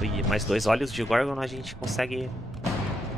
E mais dois olhos de Gorgon a gente consegue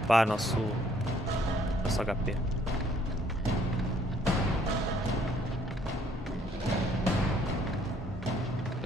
upar nosso nosso HP.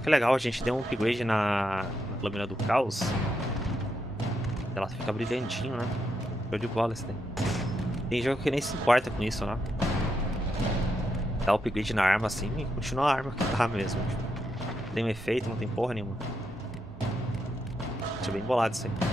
Que legal, a gente deu um upgrade na, na lâmina do caos. Ela fica brilhantinho, né? Show de bola esse daí. Tem jogo que nem se importa com isso, né? Dá upgrade na arma assim e continua a arma que tá mesmo. Tem um efeito, não tem porra nenhuma. Deixa bem bolado isso aí.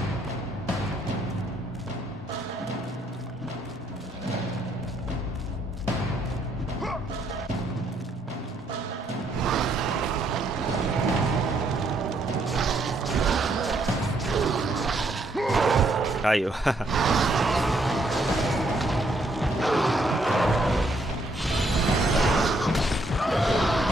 Caiu.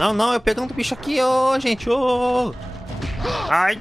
Não, não, eu pegando o bicho aqui, ô, oh, gente, ô. Oh. Ai.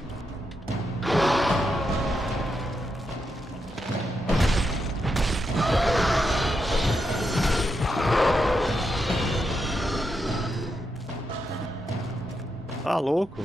Tá louco.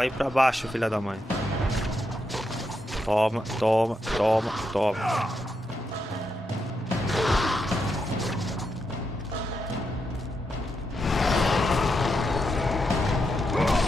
Aí pra baixo, filha da mãe. Toma, toma, toma, toma.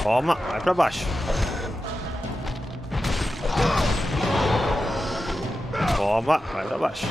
Toma, vai pra baixo. Toma, vai pra baixo.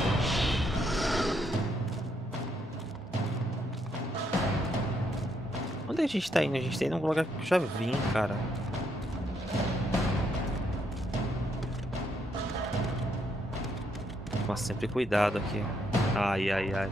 Onde a gente tá indo? A gente tá indo em algum lugar que eu já vim, cara. Mas sempre cuidado aqui. Ai, ai, ai.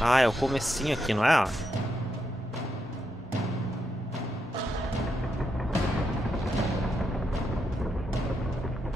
Ah, é o comecinho aqui, não é?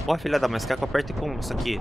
Porra, filha da mãe, você quer que eu aperte como isso aqui?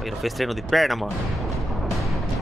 Aí, não fez treino de perna, mano?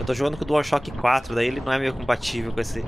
Tô jogando com o DualShock 4, daí ele não é meio compatível com esse...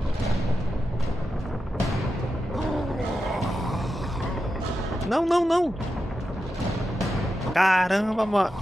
Não, não, não! Caramba, mano!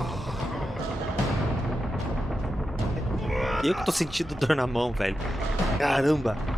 Eu que tô sentindo dor na mão, velho. Caramba!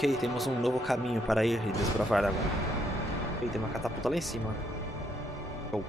Ok, temos um novo caminho para ir e desbravar agora. Ok, tem uma catapulta lá em cima. Show.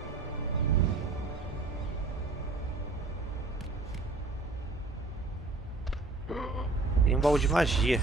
Tem um baú de magia.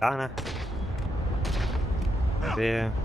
Tá, né? Ver.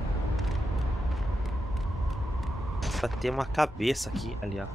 Só tem uma cabeça aqui, ali, ó.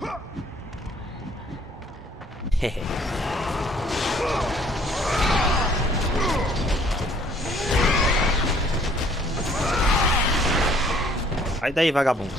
Sai daí, vagabundo.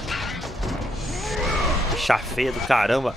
Bicha feia do caramba.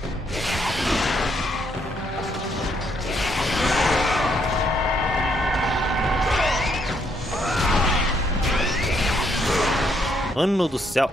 Mano do céu.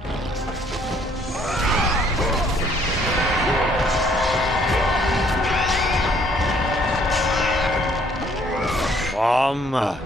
Toma.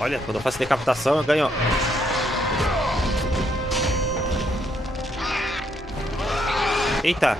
Olha, quando eu faço decapitação eu ganho. Eita.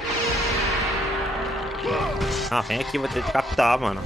Ah, vem aqui, vou ter que captar, mano.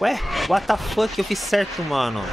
Ué, what the fuck? Eu fiz certo, mano.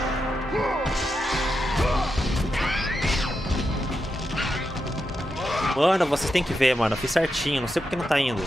Mano, vocês têm que ver, mano. Eu fiz certinho. Não sei porque não tá indo.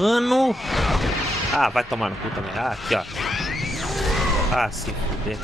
Mano. Ah, vai tomar no cu também. Ah, aqui, ó. Ah, se fuder.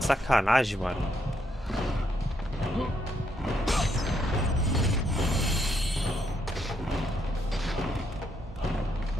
Sacanagem, mano.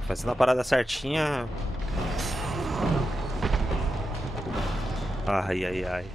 Fazendo a parada certinha. Ai, ai, ai.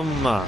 Toma!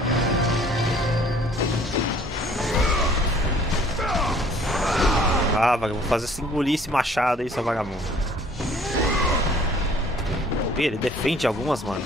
Ah, vagabundo, fazer esse engolir esse machado aí, seu vagabundo. Ele defende algumas, mano.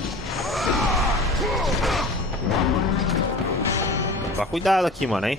Toma cuidado aqui, mano, hein?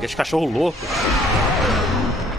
Esse cachorro louco.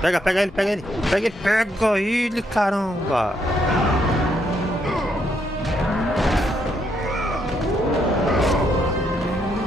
Pega, pega ele, pega ele. Pega ele, pega ele, caramba.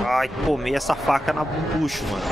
Ai, comer essa faca na bucho, mano.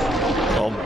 Toma.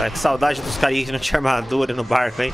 Ai, que saudade dos carinhas que não tinha armadura no barco, hein?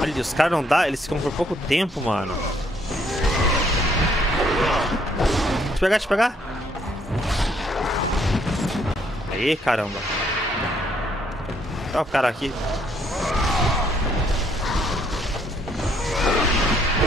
Olha, os caras não dá, eles ficam por pouco tempo, mano. Eu pegar, eu pegar. Aí, caramba. Olha o cara aqui.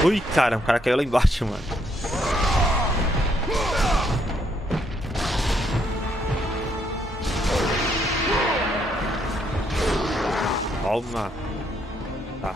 Ui, cara, o cara caiu lá embaixo, mano. Toma. Tá.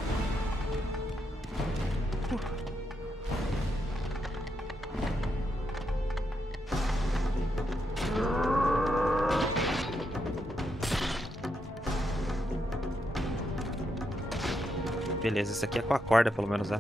Beleza, esse aqui é com a corda, pelo menos, né?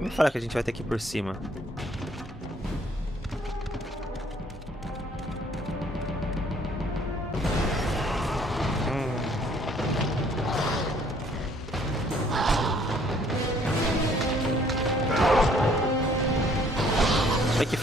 Me fala que a gente vai ter que ir por cima.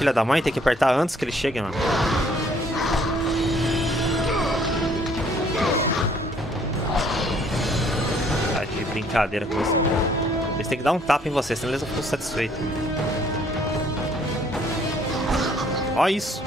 Filha da mãe, tem que apertar antes que ele chegue, mano. Tá de brincadeira com isso. Eles têm que dar um tapa em você, senão eles não ficam satisfeitos. Olha isso.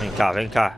Vem cá, vem cá.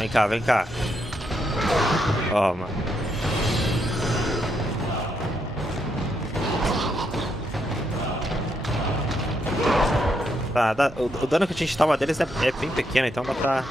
Vem cá, vem cá. Toma. Tá, dá, o, o dano que a gente toma deles é, é bem pequeno, então dá pra...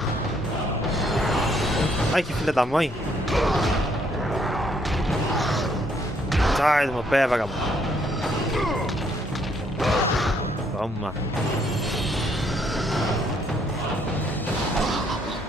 Ai, que filha da mãe. Sai do meu pé, vagabundo. Toma.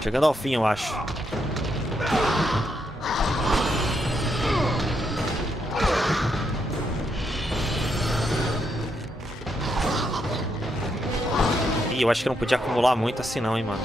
Chegando ao fim, eu acho. Ih, eu acho que não podia acumular muito assim não, hein, mano.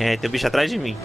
É, tem um bicho atrás de mim.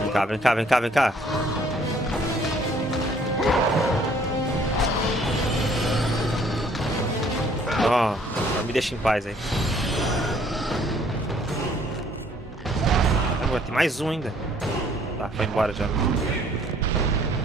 Vem cá, vem cá, vem cá, vem cá. Me deixa em paz aí. Agora tem mais um ainda. Tá, foi embora já.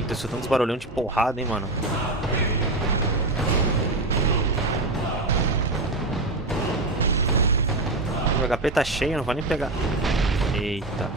Tô escutando uns barulhão de porrada, hein, mano. O HP tá cheio, não vai nem pegar. Eita.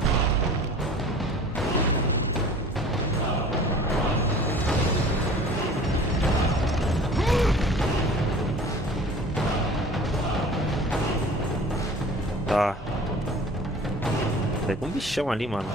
Bichão ali, mano.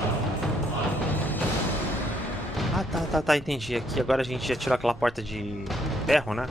Ah, tá, tá, tá, entendi. Aqui agora a gente já tirou aquela porta de ferro, né?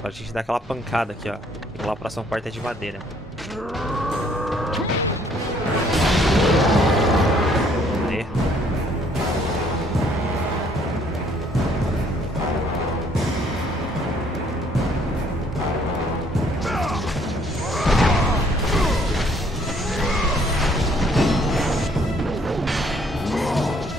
Pra gente dar aquela pancada aqui, ó. Aquela próxima porta é de madeira.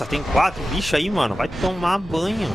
Nossa, tem quatro bichos aí, mano. Vai tomar banho.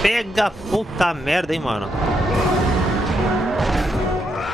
Pega puta merda, hein, mano.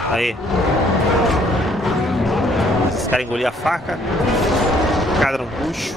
Aí. Esses caras engoliam a faca. Cada no bucho.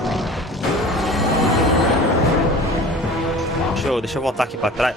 Deixa eu, deixa eu voltar aqui pra trás.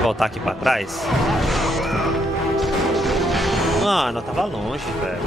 Voltar aqui pra trás. Mano, eu tava longe, velho.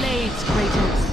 Let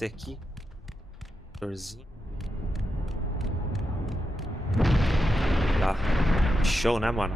descer aqui. Torzinho. Tá. Show, né, mano?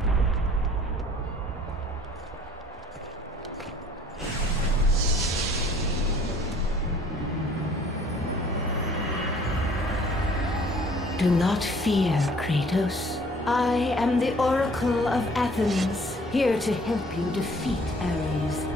Do not fear, Kratos. I am the Oracle of Athens, here to help you defeat Ares.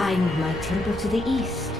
Find my temple to the east,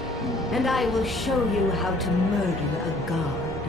and I will show you how to murder a god.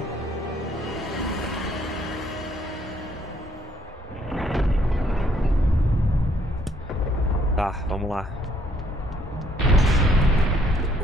Tá, vamos lá.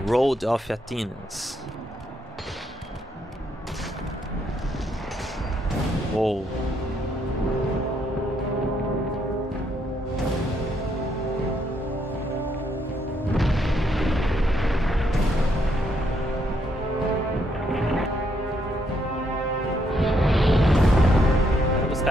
Road of Athens. Uou.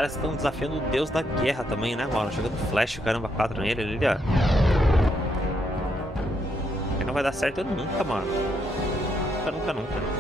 Caras estão desafiando o deus da guerra também, né, mano? Jogando flash, caramba, 4 nele, ele, ó. Ele não vai dar certo nunca, mano. Nunca, nunca, nunca.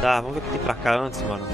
Tá, vamos ver o que tem pra cá antes, mano.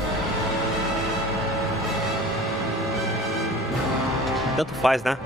Tanto faz, né?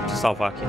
Deixa eu salvar aqui.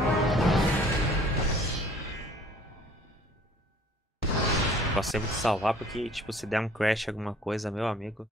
Gosto sempre de salvar porque, tipo, se der um crash alguma coisa, meu amigo.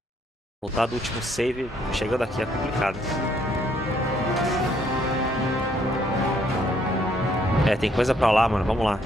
Voltar do último save chegando aqui é complicado. É, tem coisa pra lá, mano. Vamos lá.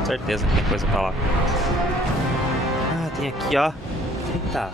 Com certeza que tem coisa pra lá. Ah, tem aqui, ó. Eita.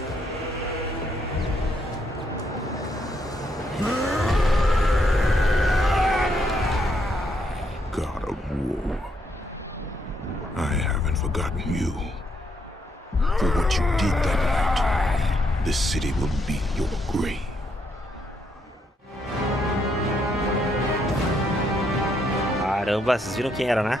Vocês viram quem era, né?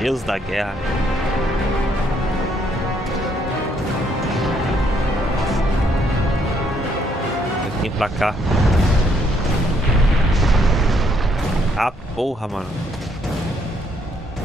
Deus da guerra. Vem pra cá. Ah, porra, mano.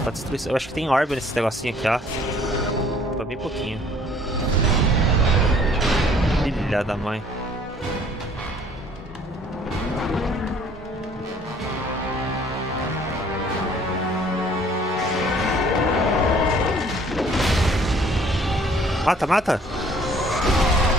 Pra destruir. Eu acho que tem orbe nesse negocinho aqui, ó. Foi bem pouquinho. Filha da mãe. Mata, mata!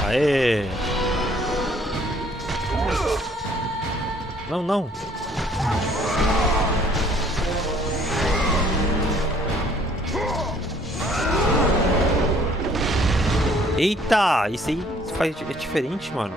Aê! Não, não! Eita! Isso aí faz, é diferente, mano.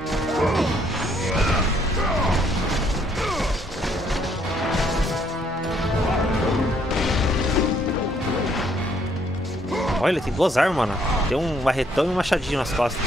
Olha, ele tem duas armas, mano. Tem um marretão e um machadinho nas costas.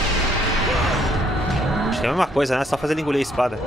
Acho que é a mesma coisa, né? Só fazer ele engolir a espada.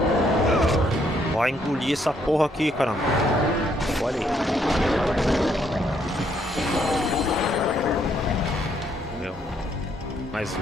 Vai engolir essa porra aqui, caramba. Olha aí. Meu. Mais um.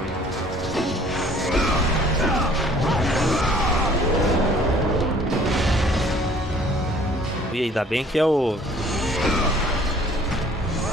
E ainda bem que é o...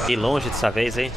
E longe dessa vez, hein?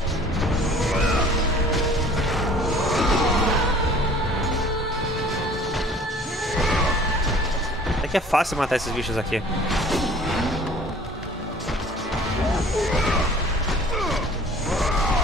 Que é fácil matar esses bichos aqui.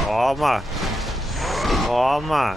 Toma! Toma!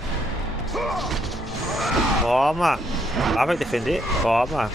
Toma! Ah, vai defender? Toma!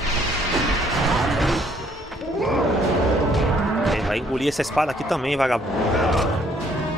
Ele vai engolir essa espada aqui também, vagabundo.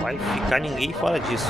Vai ficar ninguém fora disso.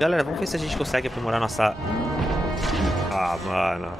Galera, vamos ver se a gente consegue aprimorar nossa... Ah, mano.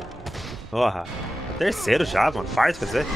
Porra. Terceiro já, mano. Quarto, quer dizer.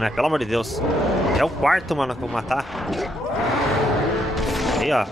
Né? Pelo amor de Deus. É o quarto, mano, que eu vou matar. Aí, ó.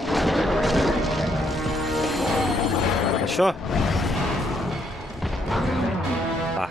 Fechou? Tá.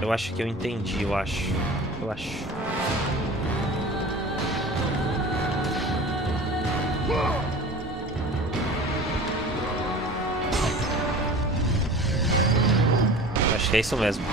Eu acho que eu entendi, eu acho. Eu acho. Acho que é isso mesmo.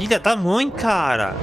Filha da mãe, cara.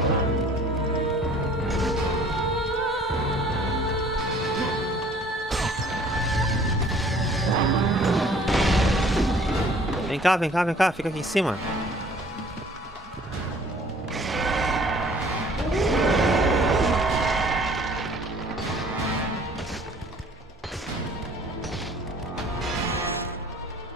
Vem cá, vem cá, vem cá. Fica aqui em cima.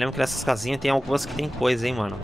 Lembro que nessas casinhas tem algumas que tem coisa, hein, mano.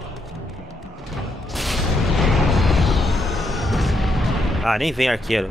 Ah, nem vem arqueiro.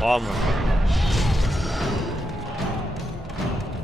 Ó, mano.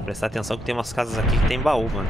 Prestar atenção que tem umas casas aqui que tem baú, mano.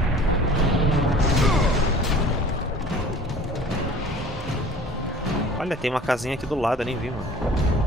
Olha, tem uma casinha aqui do lado, eu nem vi, mano.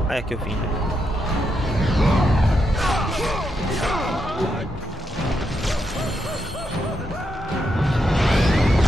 Ah, é que eu vim, né?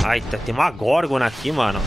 Ai, tá- tem uma górgona aqui, mano.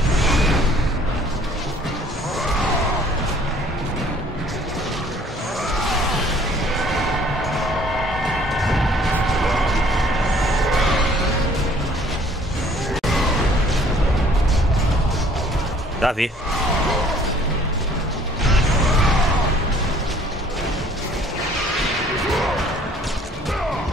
Davi.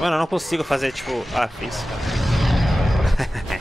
Mano, eu não consigo fazer, tipo... Ah, fiz.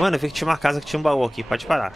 Mano, eu vi que tinha uma casa que tinha um baú aqui. Pode parar.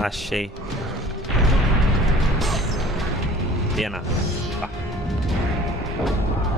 Achei. Pena. Ah.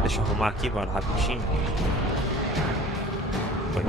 Deixa eu arrumar aqui, mano, rapidinho. Foi.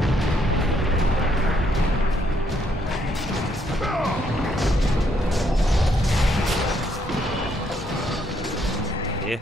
E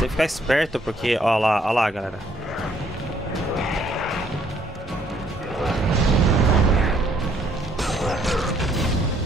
você ficar esperto porque, ó lá, ó lá, galera.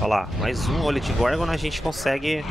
Ó lá, mais um olho de Gorgon a gente consegue.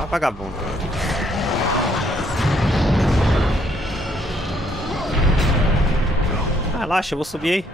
Ah, vagabundo. Ah, relaxa, eu vou subir aí.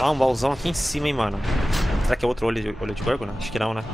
Ah, um baúzão aqui em cima, hein, mano. Será que é outro olho de, olho de Gorgon? Acho que não, né?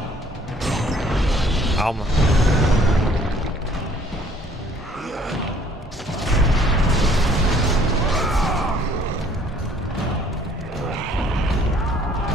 Calma.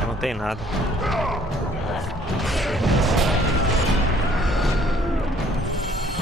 Não tem nada.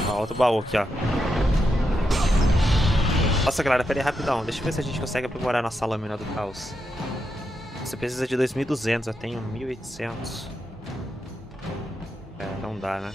Ó, outro baú aqui, ó. Nossa, galera, pera aí rapidão. Deixa eu ver se a gente consegue aprimorar nossa lâmina do caos. Você precisa de 2.200, eu tenho 1.800. É, não dá, né?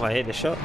Vai, deixa eu...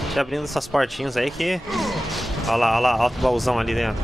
Deixa abrindo essas portinhas aí que... Olha lá, olha lá, alto baúzão ali dentro.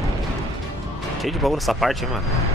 Cheio de baú nessa parte, hein, mano.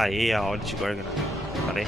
Aí, a de Gorgon. Falei.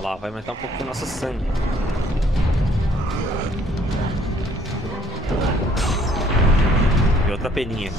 Lá, vai aumentar um pouquinho nosso sangue. E outra peninha.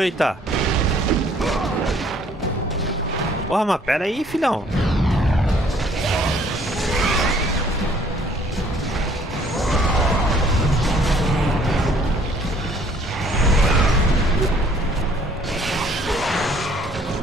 Eita! Porra, mas pera aí, filhão.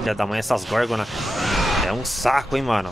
Filha da mãe, essas górgonas. É um saco, hein, mano.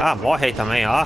Ah, morre aí também, ó.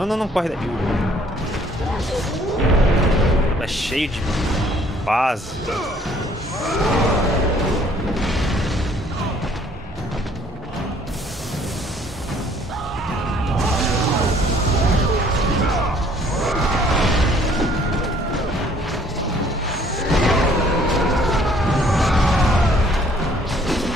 Não, não, não, corre daí. É cheio de base.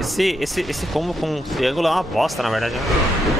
Esse, esse, esse combo com triângulo é uma bosta, na verdade. Né?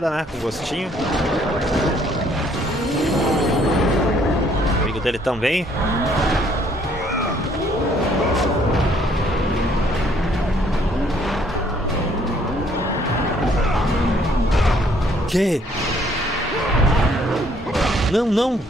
Né? Com gostinho. O amigo dele também. Que? Não, não.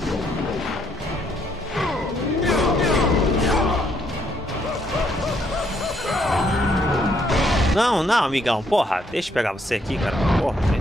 Não, não, amigão. Porra, deixa eu pegar você aqui, cara.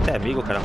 Porra, a gente é amigo, cara.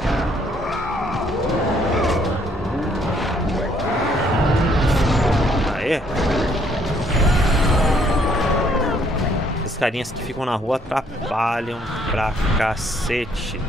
Aê. Esses carinhas que ficam na rua atrapalham pra cacete.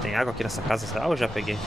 Tem água aqui nessa casa? Ah, eu já peguei.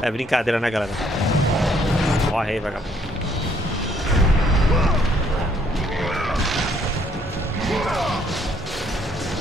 É brincadeira, né, galera? Morre aí, vagabundo.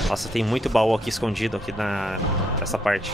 Nossa, tem muito baú aqui escondido aqui na, nessa parte.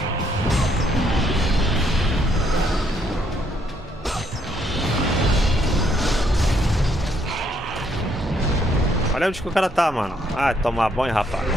Olha onde que o cara tá, mano. Ah, tomar banho, rapaz.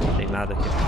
Não tem nada aqui.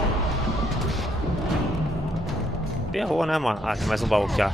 Ferrou, né, mano? Ah, tem mais um baú aqui, ó.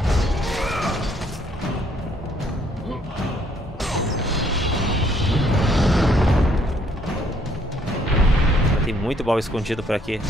Tem muito baú escondido por aqui.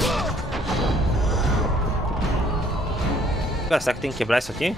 Cara, será que tem que quebrar isso aqui?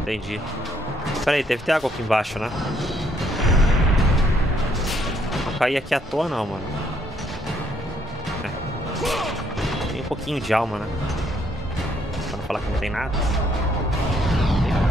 entendi. Pera aí, deve ter água aqui embaixo, né? Cair aqui à toa não, mano. É. Tem um pouquinho de alma, né? Pra não falar que não tem nada.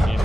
Tem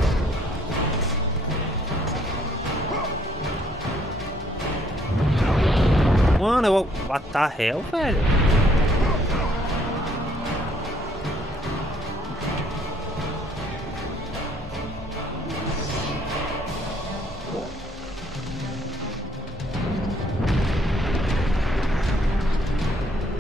um. Mano, eu... What the hell, velho?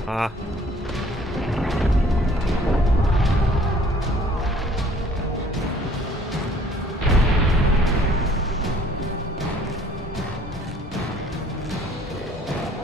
Ah.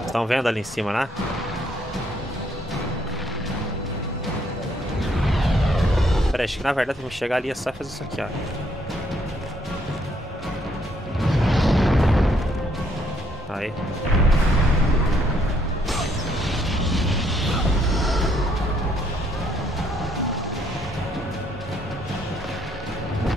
Estão vendo ali em cima, né? Pera, acho que na verdade que chegar ali é só fazer isso aqui, ó. Aí.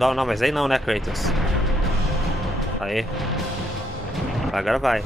Não, não, mas aí não, né, Kratos? Aí. Agora vai.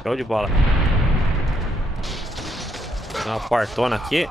Show de bola. Tem uma portona aqui.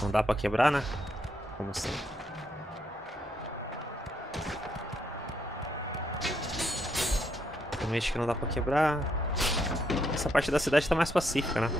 Não dá pra quebrar, né? Como assim? Acho que não dá pra quebrar. Essa parte da cidade tá mais pacífica, né?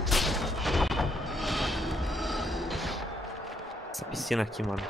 Piscina aqui, mano.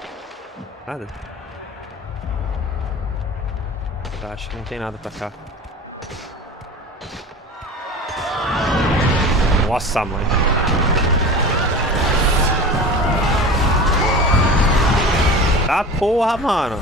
Nada? Tá, acho que não tem nada pra cá. Nossa, mãe. Tá porra, mano.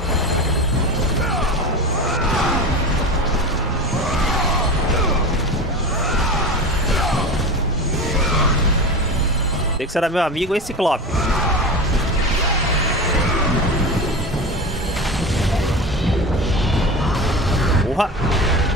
Tem que ser meu amigo esse Ciclope.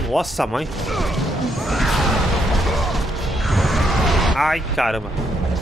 Nossa, mãe! Ai, caramba!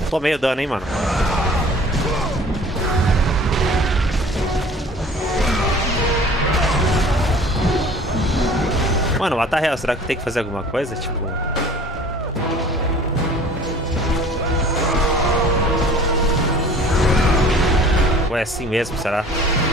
Tomei dano, hein, mano. Mano, mata real, será que tem que fazer alguma coisa? Tipo. Ou é assim mesmo, será? Ah.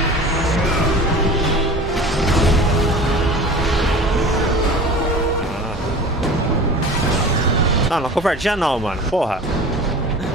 Não, não covardia não, mano. Porra.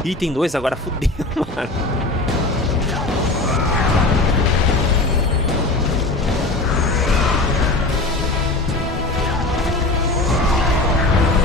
Item 2 agora fudeu, mano.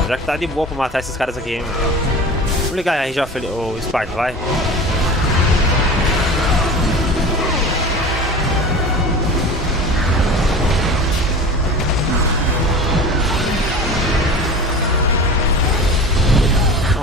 Já que tá de boa pra matar esses caras aqui, hein. Vamos ligar aí já, o Sparta, vai.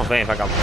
Vem, vagabundo.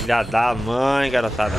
Filha da mãe, garotada.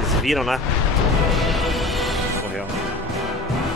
Vocês viram, né? Morreu.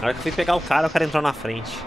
Na hora que eu fui pegar o cara, o cara entrou na frente.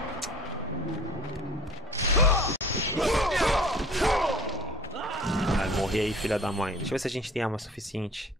Vai morrer aí, filha da mãe. Deixa eu ver se a gente tem arma suficiente.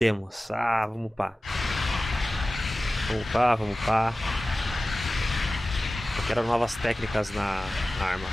Temos. Ah, vamos pá. Vamos pá, vamos pá. Eu quero novas técnicas na, arma.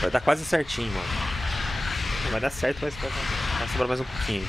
Vai dar quase certinho, mano. Vai dar certo, mas vai, vai sobrar mais um pouquinho.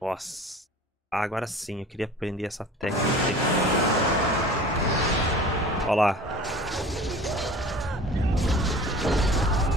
Nossa. Ah, agora sim, eu queria aprender essa técnica. Olha lá.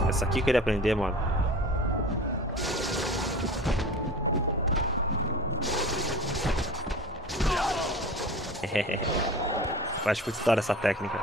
Essa aqui eu queria aprender, mano. Acho muito história essa técnica.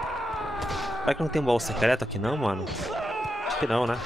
Será que não tem um baú secreto aqui não, mano? Acho que não, né?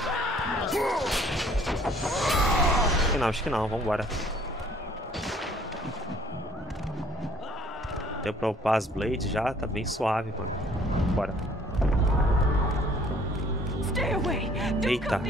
Acho que não, acho que não. Vambora. Deu pra upar as blades já, tá bem suave, mano. Bora. Eita.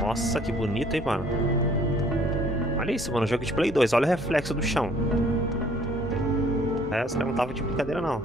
Nossa, que bonito, hein, mano. Olha isso, mano. Jogo de Play 2. Olha o reflexo do chão. É, os caras não tava de brincadeira, não.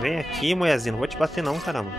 Vem aqui, mulherzinha. Não vou te bater, não, caramba.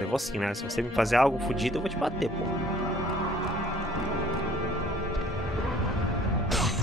Eu vou sim, né? Se você me fazer algo fodido, eu vou te bater, pô.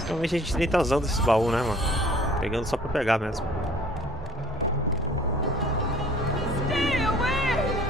Realmente a gente nem tá usando esse baú, né, mano? Pegando só pra pegar mesmo.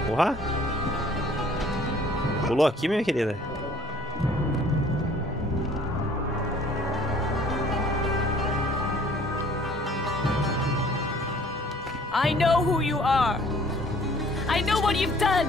Porra! Pulou aqui, minha querida? I know who you are. I know what you've done.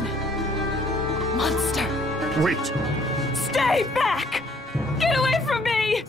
Monster. Wait! Stay back! Get away from me!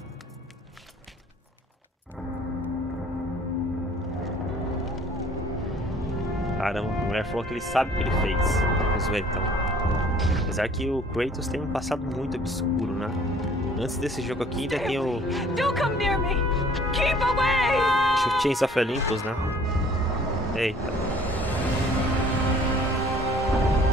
Caramba, a mulher falou que ele sabe o que ele fez. Vamos ver então. Apesar que o Kratos tem um passado muito obscuro, né? Antes desse jogo aqui ainda tem o Don't come near me! Keep away! Chains of Olympus, né? Eita.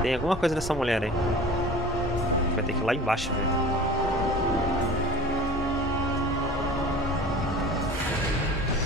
Tem alguma coisa nessa mulher aí. Vai ter que ir lá embaixo, velho.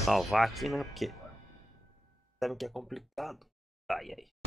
Salvar aqui, né? Porque sabe que é complicado. Ai, ai.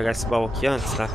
Pegar esse baú aqui antes, tá?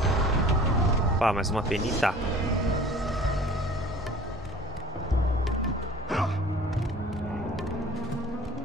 Pá, mais uma penita.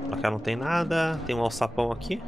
Pra cá não tem nada. Tem um alçapão aqui.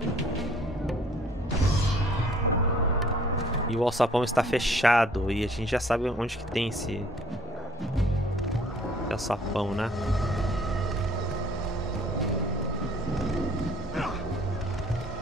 E o alçapão está fechado. E a gente já sabe onde que tem esse... Esse alçapão, né?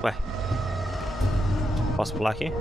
Ué. Posso pular aqui?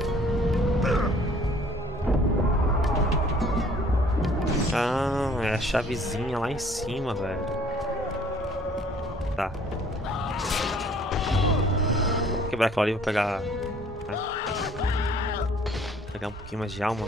Ah, é a chavezinha lá em cima, velho. Tá. Vou quebrar aquela ali pra pegar. né? Pegar um pouquinho mais de alma.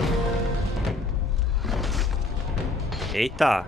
Eita!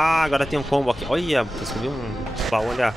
Ah, agora tem um combo aqui. Olha, descobri um baú, olha.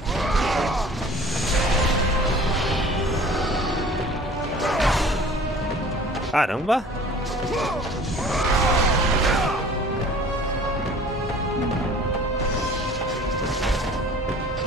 Caramba!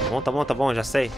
Tá bom, tá bom, tá bom, já sei.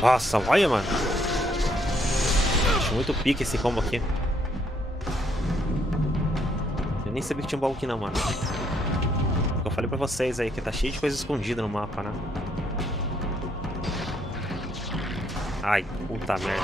Nossa, olha, mano. Muito pique esse combo aqui. Eu nem sabia que tinha um baú aqui não, mano. Eu falei pra vocês aí que tá cheio de coisa escondida no mapa, né? Ai, puta merda.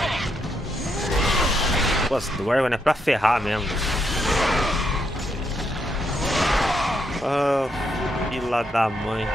Pô, esse Dwarven é pra ferrar mesmo. Ah, fila da mãe.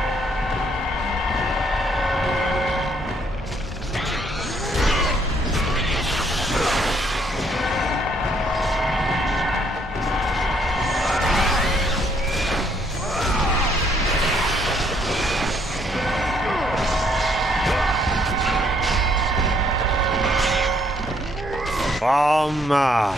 Toma!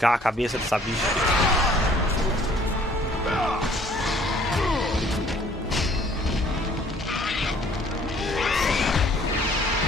Cá a cabeça dessa bicha.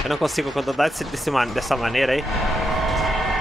Eu não consigo, quando dá desse, desse, dessa maneira aí.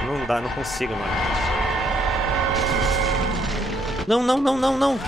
Não dá, não consigo, mano. Não, não, não, não, não.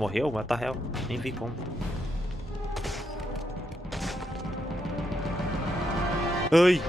Morreu? What the hell? Nem vi como. Ai!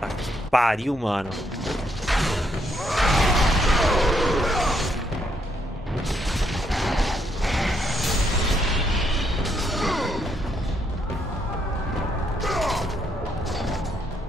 Tá que pariu, mano.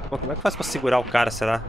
Pô, como é que faz pra segurar o cara, será?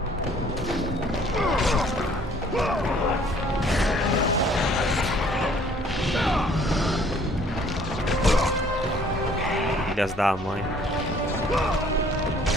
Da mãe.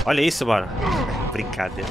Olha isso, mano. Brincadeira.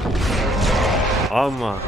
Ó, mano.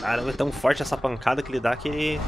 Caramba, é tão forte essa pancada que ele dá que ele...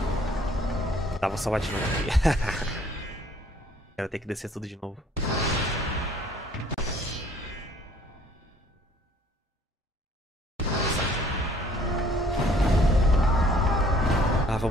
Tá, vou salvar de novo aqui. Quero ter que descer tudo de novo.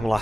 Vamos lá.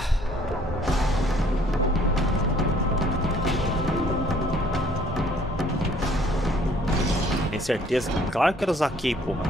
Tem certeza? Claro que usar aqui, porra.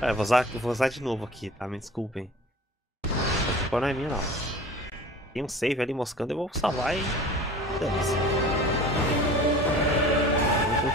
É, vou usar, vou usar de novo aqui, tá? Me desculpem. A culpa não é minha, não. Tem um save ali moscando, eu vou salvar e... Dane-se.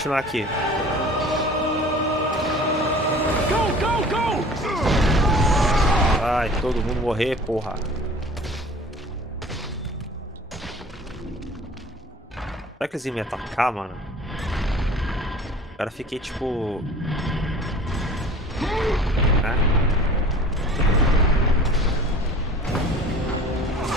Continuar aqui. Ai, todo mundo morrer, porra. Será que eles iam me atacar, mano? Agora fiquei tipo. Né?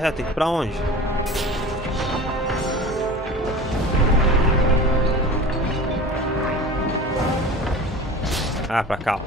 Hell? Tem que ir pra onde? Ah, pra cá.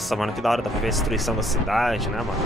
Nossa, mano, que da hora dá pra ver a destruição da cidade, né, mano?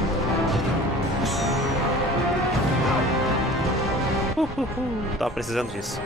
Uhuhu, tava precisando disso.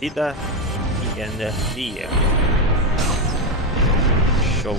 Vida e energia. Show.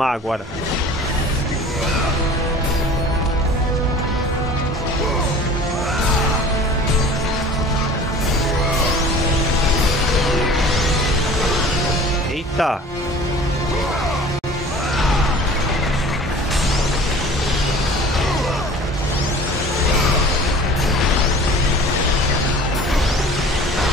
Fumar agora.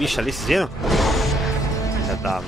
Bicho ali, vocês viram? Já tá.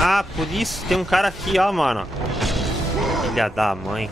Ah, por isso tem um cara aqui, ó, mano. Filha da mãe.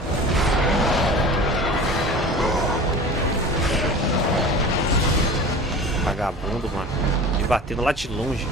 Vagabundo, mano. Batendo lá de longe.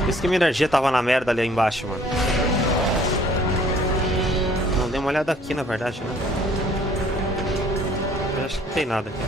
Por isso que minha energia tava na merda ali embaixo, mano. Não, dei uma olhada aqui, na verdade, né? Eu acho que não tem nada aqui.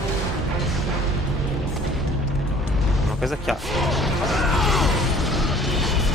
Uma coisa aqui, ó.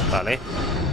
Exato.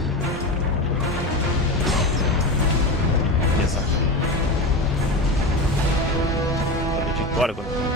Olha de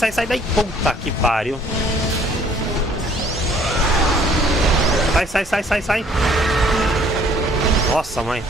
Sai, sai, daí. Puta que pariu. Sai, sai, sai, sai, sai. Nossa, mãe.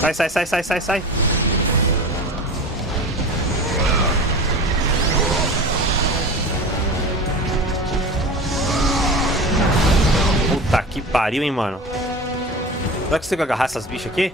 Sai, sai, sai, sai, sai, sai. Pariu, hein, mano. Será que você vai agarrar essas bichas aqui?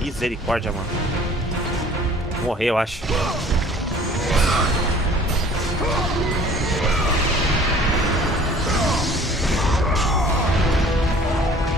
Misericórdia, mano. Morreu, eu acho.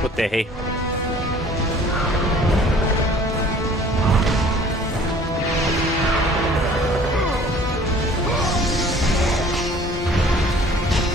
Puta, errei.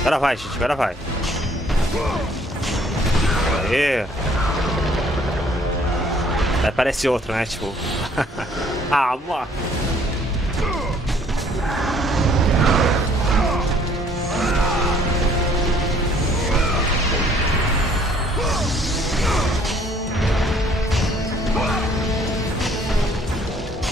Agora vai, gente, agora vai. Aê. Aí aparece outro, né? Tipo. ah, mano.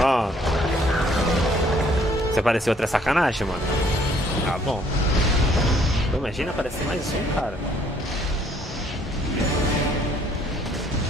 Ó. Se aparecer outra sacanagem, mano. Tá bom. Pô, imagina aparecer mais um, cara.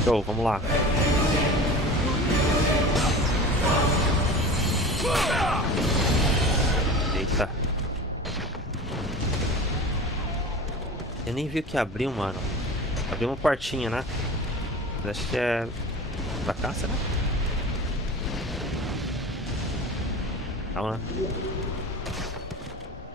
Show, vamos lá. Eita. Eu nem vi o que abriu, mano. Abriu uma portinha, né? Mas acho que é... Pra cá, será? Calma, né?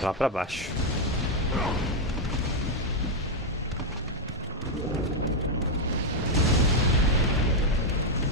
Lá pra baixo.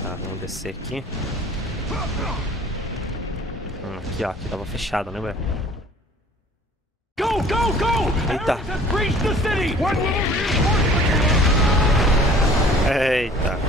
Tá, vamos descer aqui. Hum, aqui, ó. Aqui tava fechado, né, Go, Go, go, go! Eita! Eita!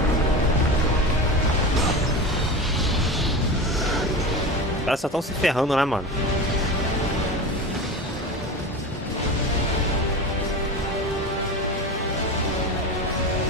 Os caras só estão se ferrando, né, mano?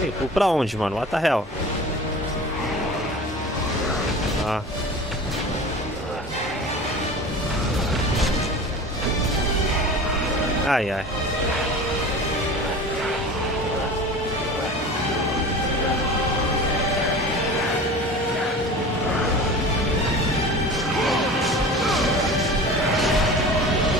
Ei, pulo pra onde, mano? What the hell? Ah. Ai, ai.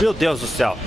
Meu Deus do céu.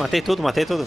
Matei tudo, matei tudo.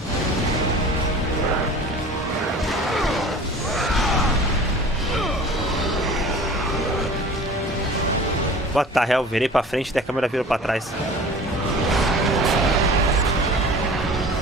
What the hell? Virei pra frente e a câmera virou pra trás.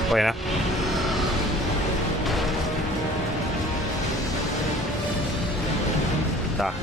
Foi, né? Tá.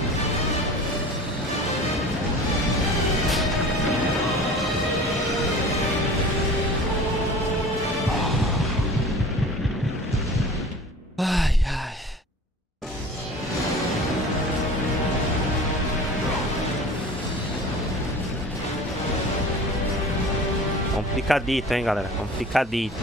Complicadito, hein, galera? Complicadito.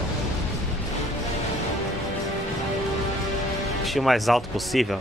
Deixa o mais alto possível.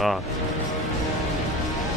Ó.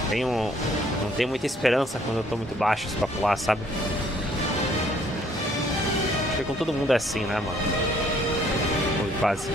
Tenho, não tenho muita esperança quando eu tô muito baixo pra pular, sabe? Acho que com todo mundo é assim, né, mano? Foi quase.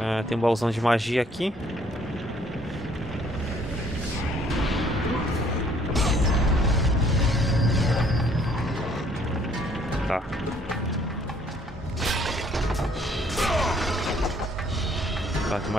Ah, tem um baúzão de magia aqui.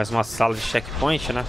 Mais uma sala de checkpoint, né?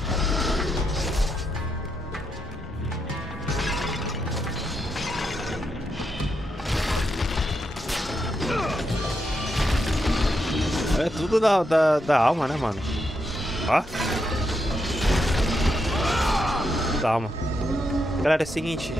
É tudo da, da, da alma, né, mano? Ó. Da alma. Galera, é o seguinte.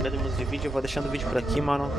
Teremos de vídeo, eu vou deixando o vídeo por aqui, mano.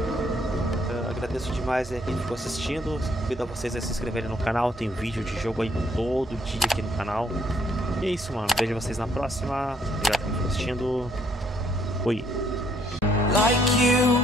Agradeço demais aí quem ficou assistindo. Convido a vocês a se inscreverem no canal. Tem vídeo de jogo aí todo dia aqui no canal. E é isso, mano. Vejo vocês na próxima. Obrigado por assistindo. Fui. like you.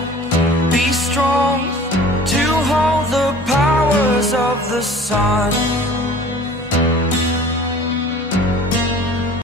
Be strong to hold the powers of the sun.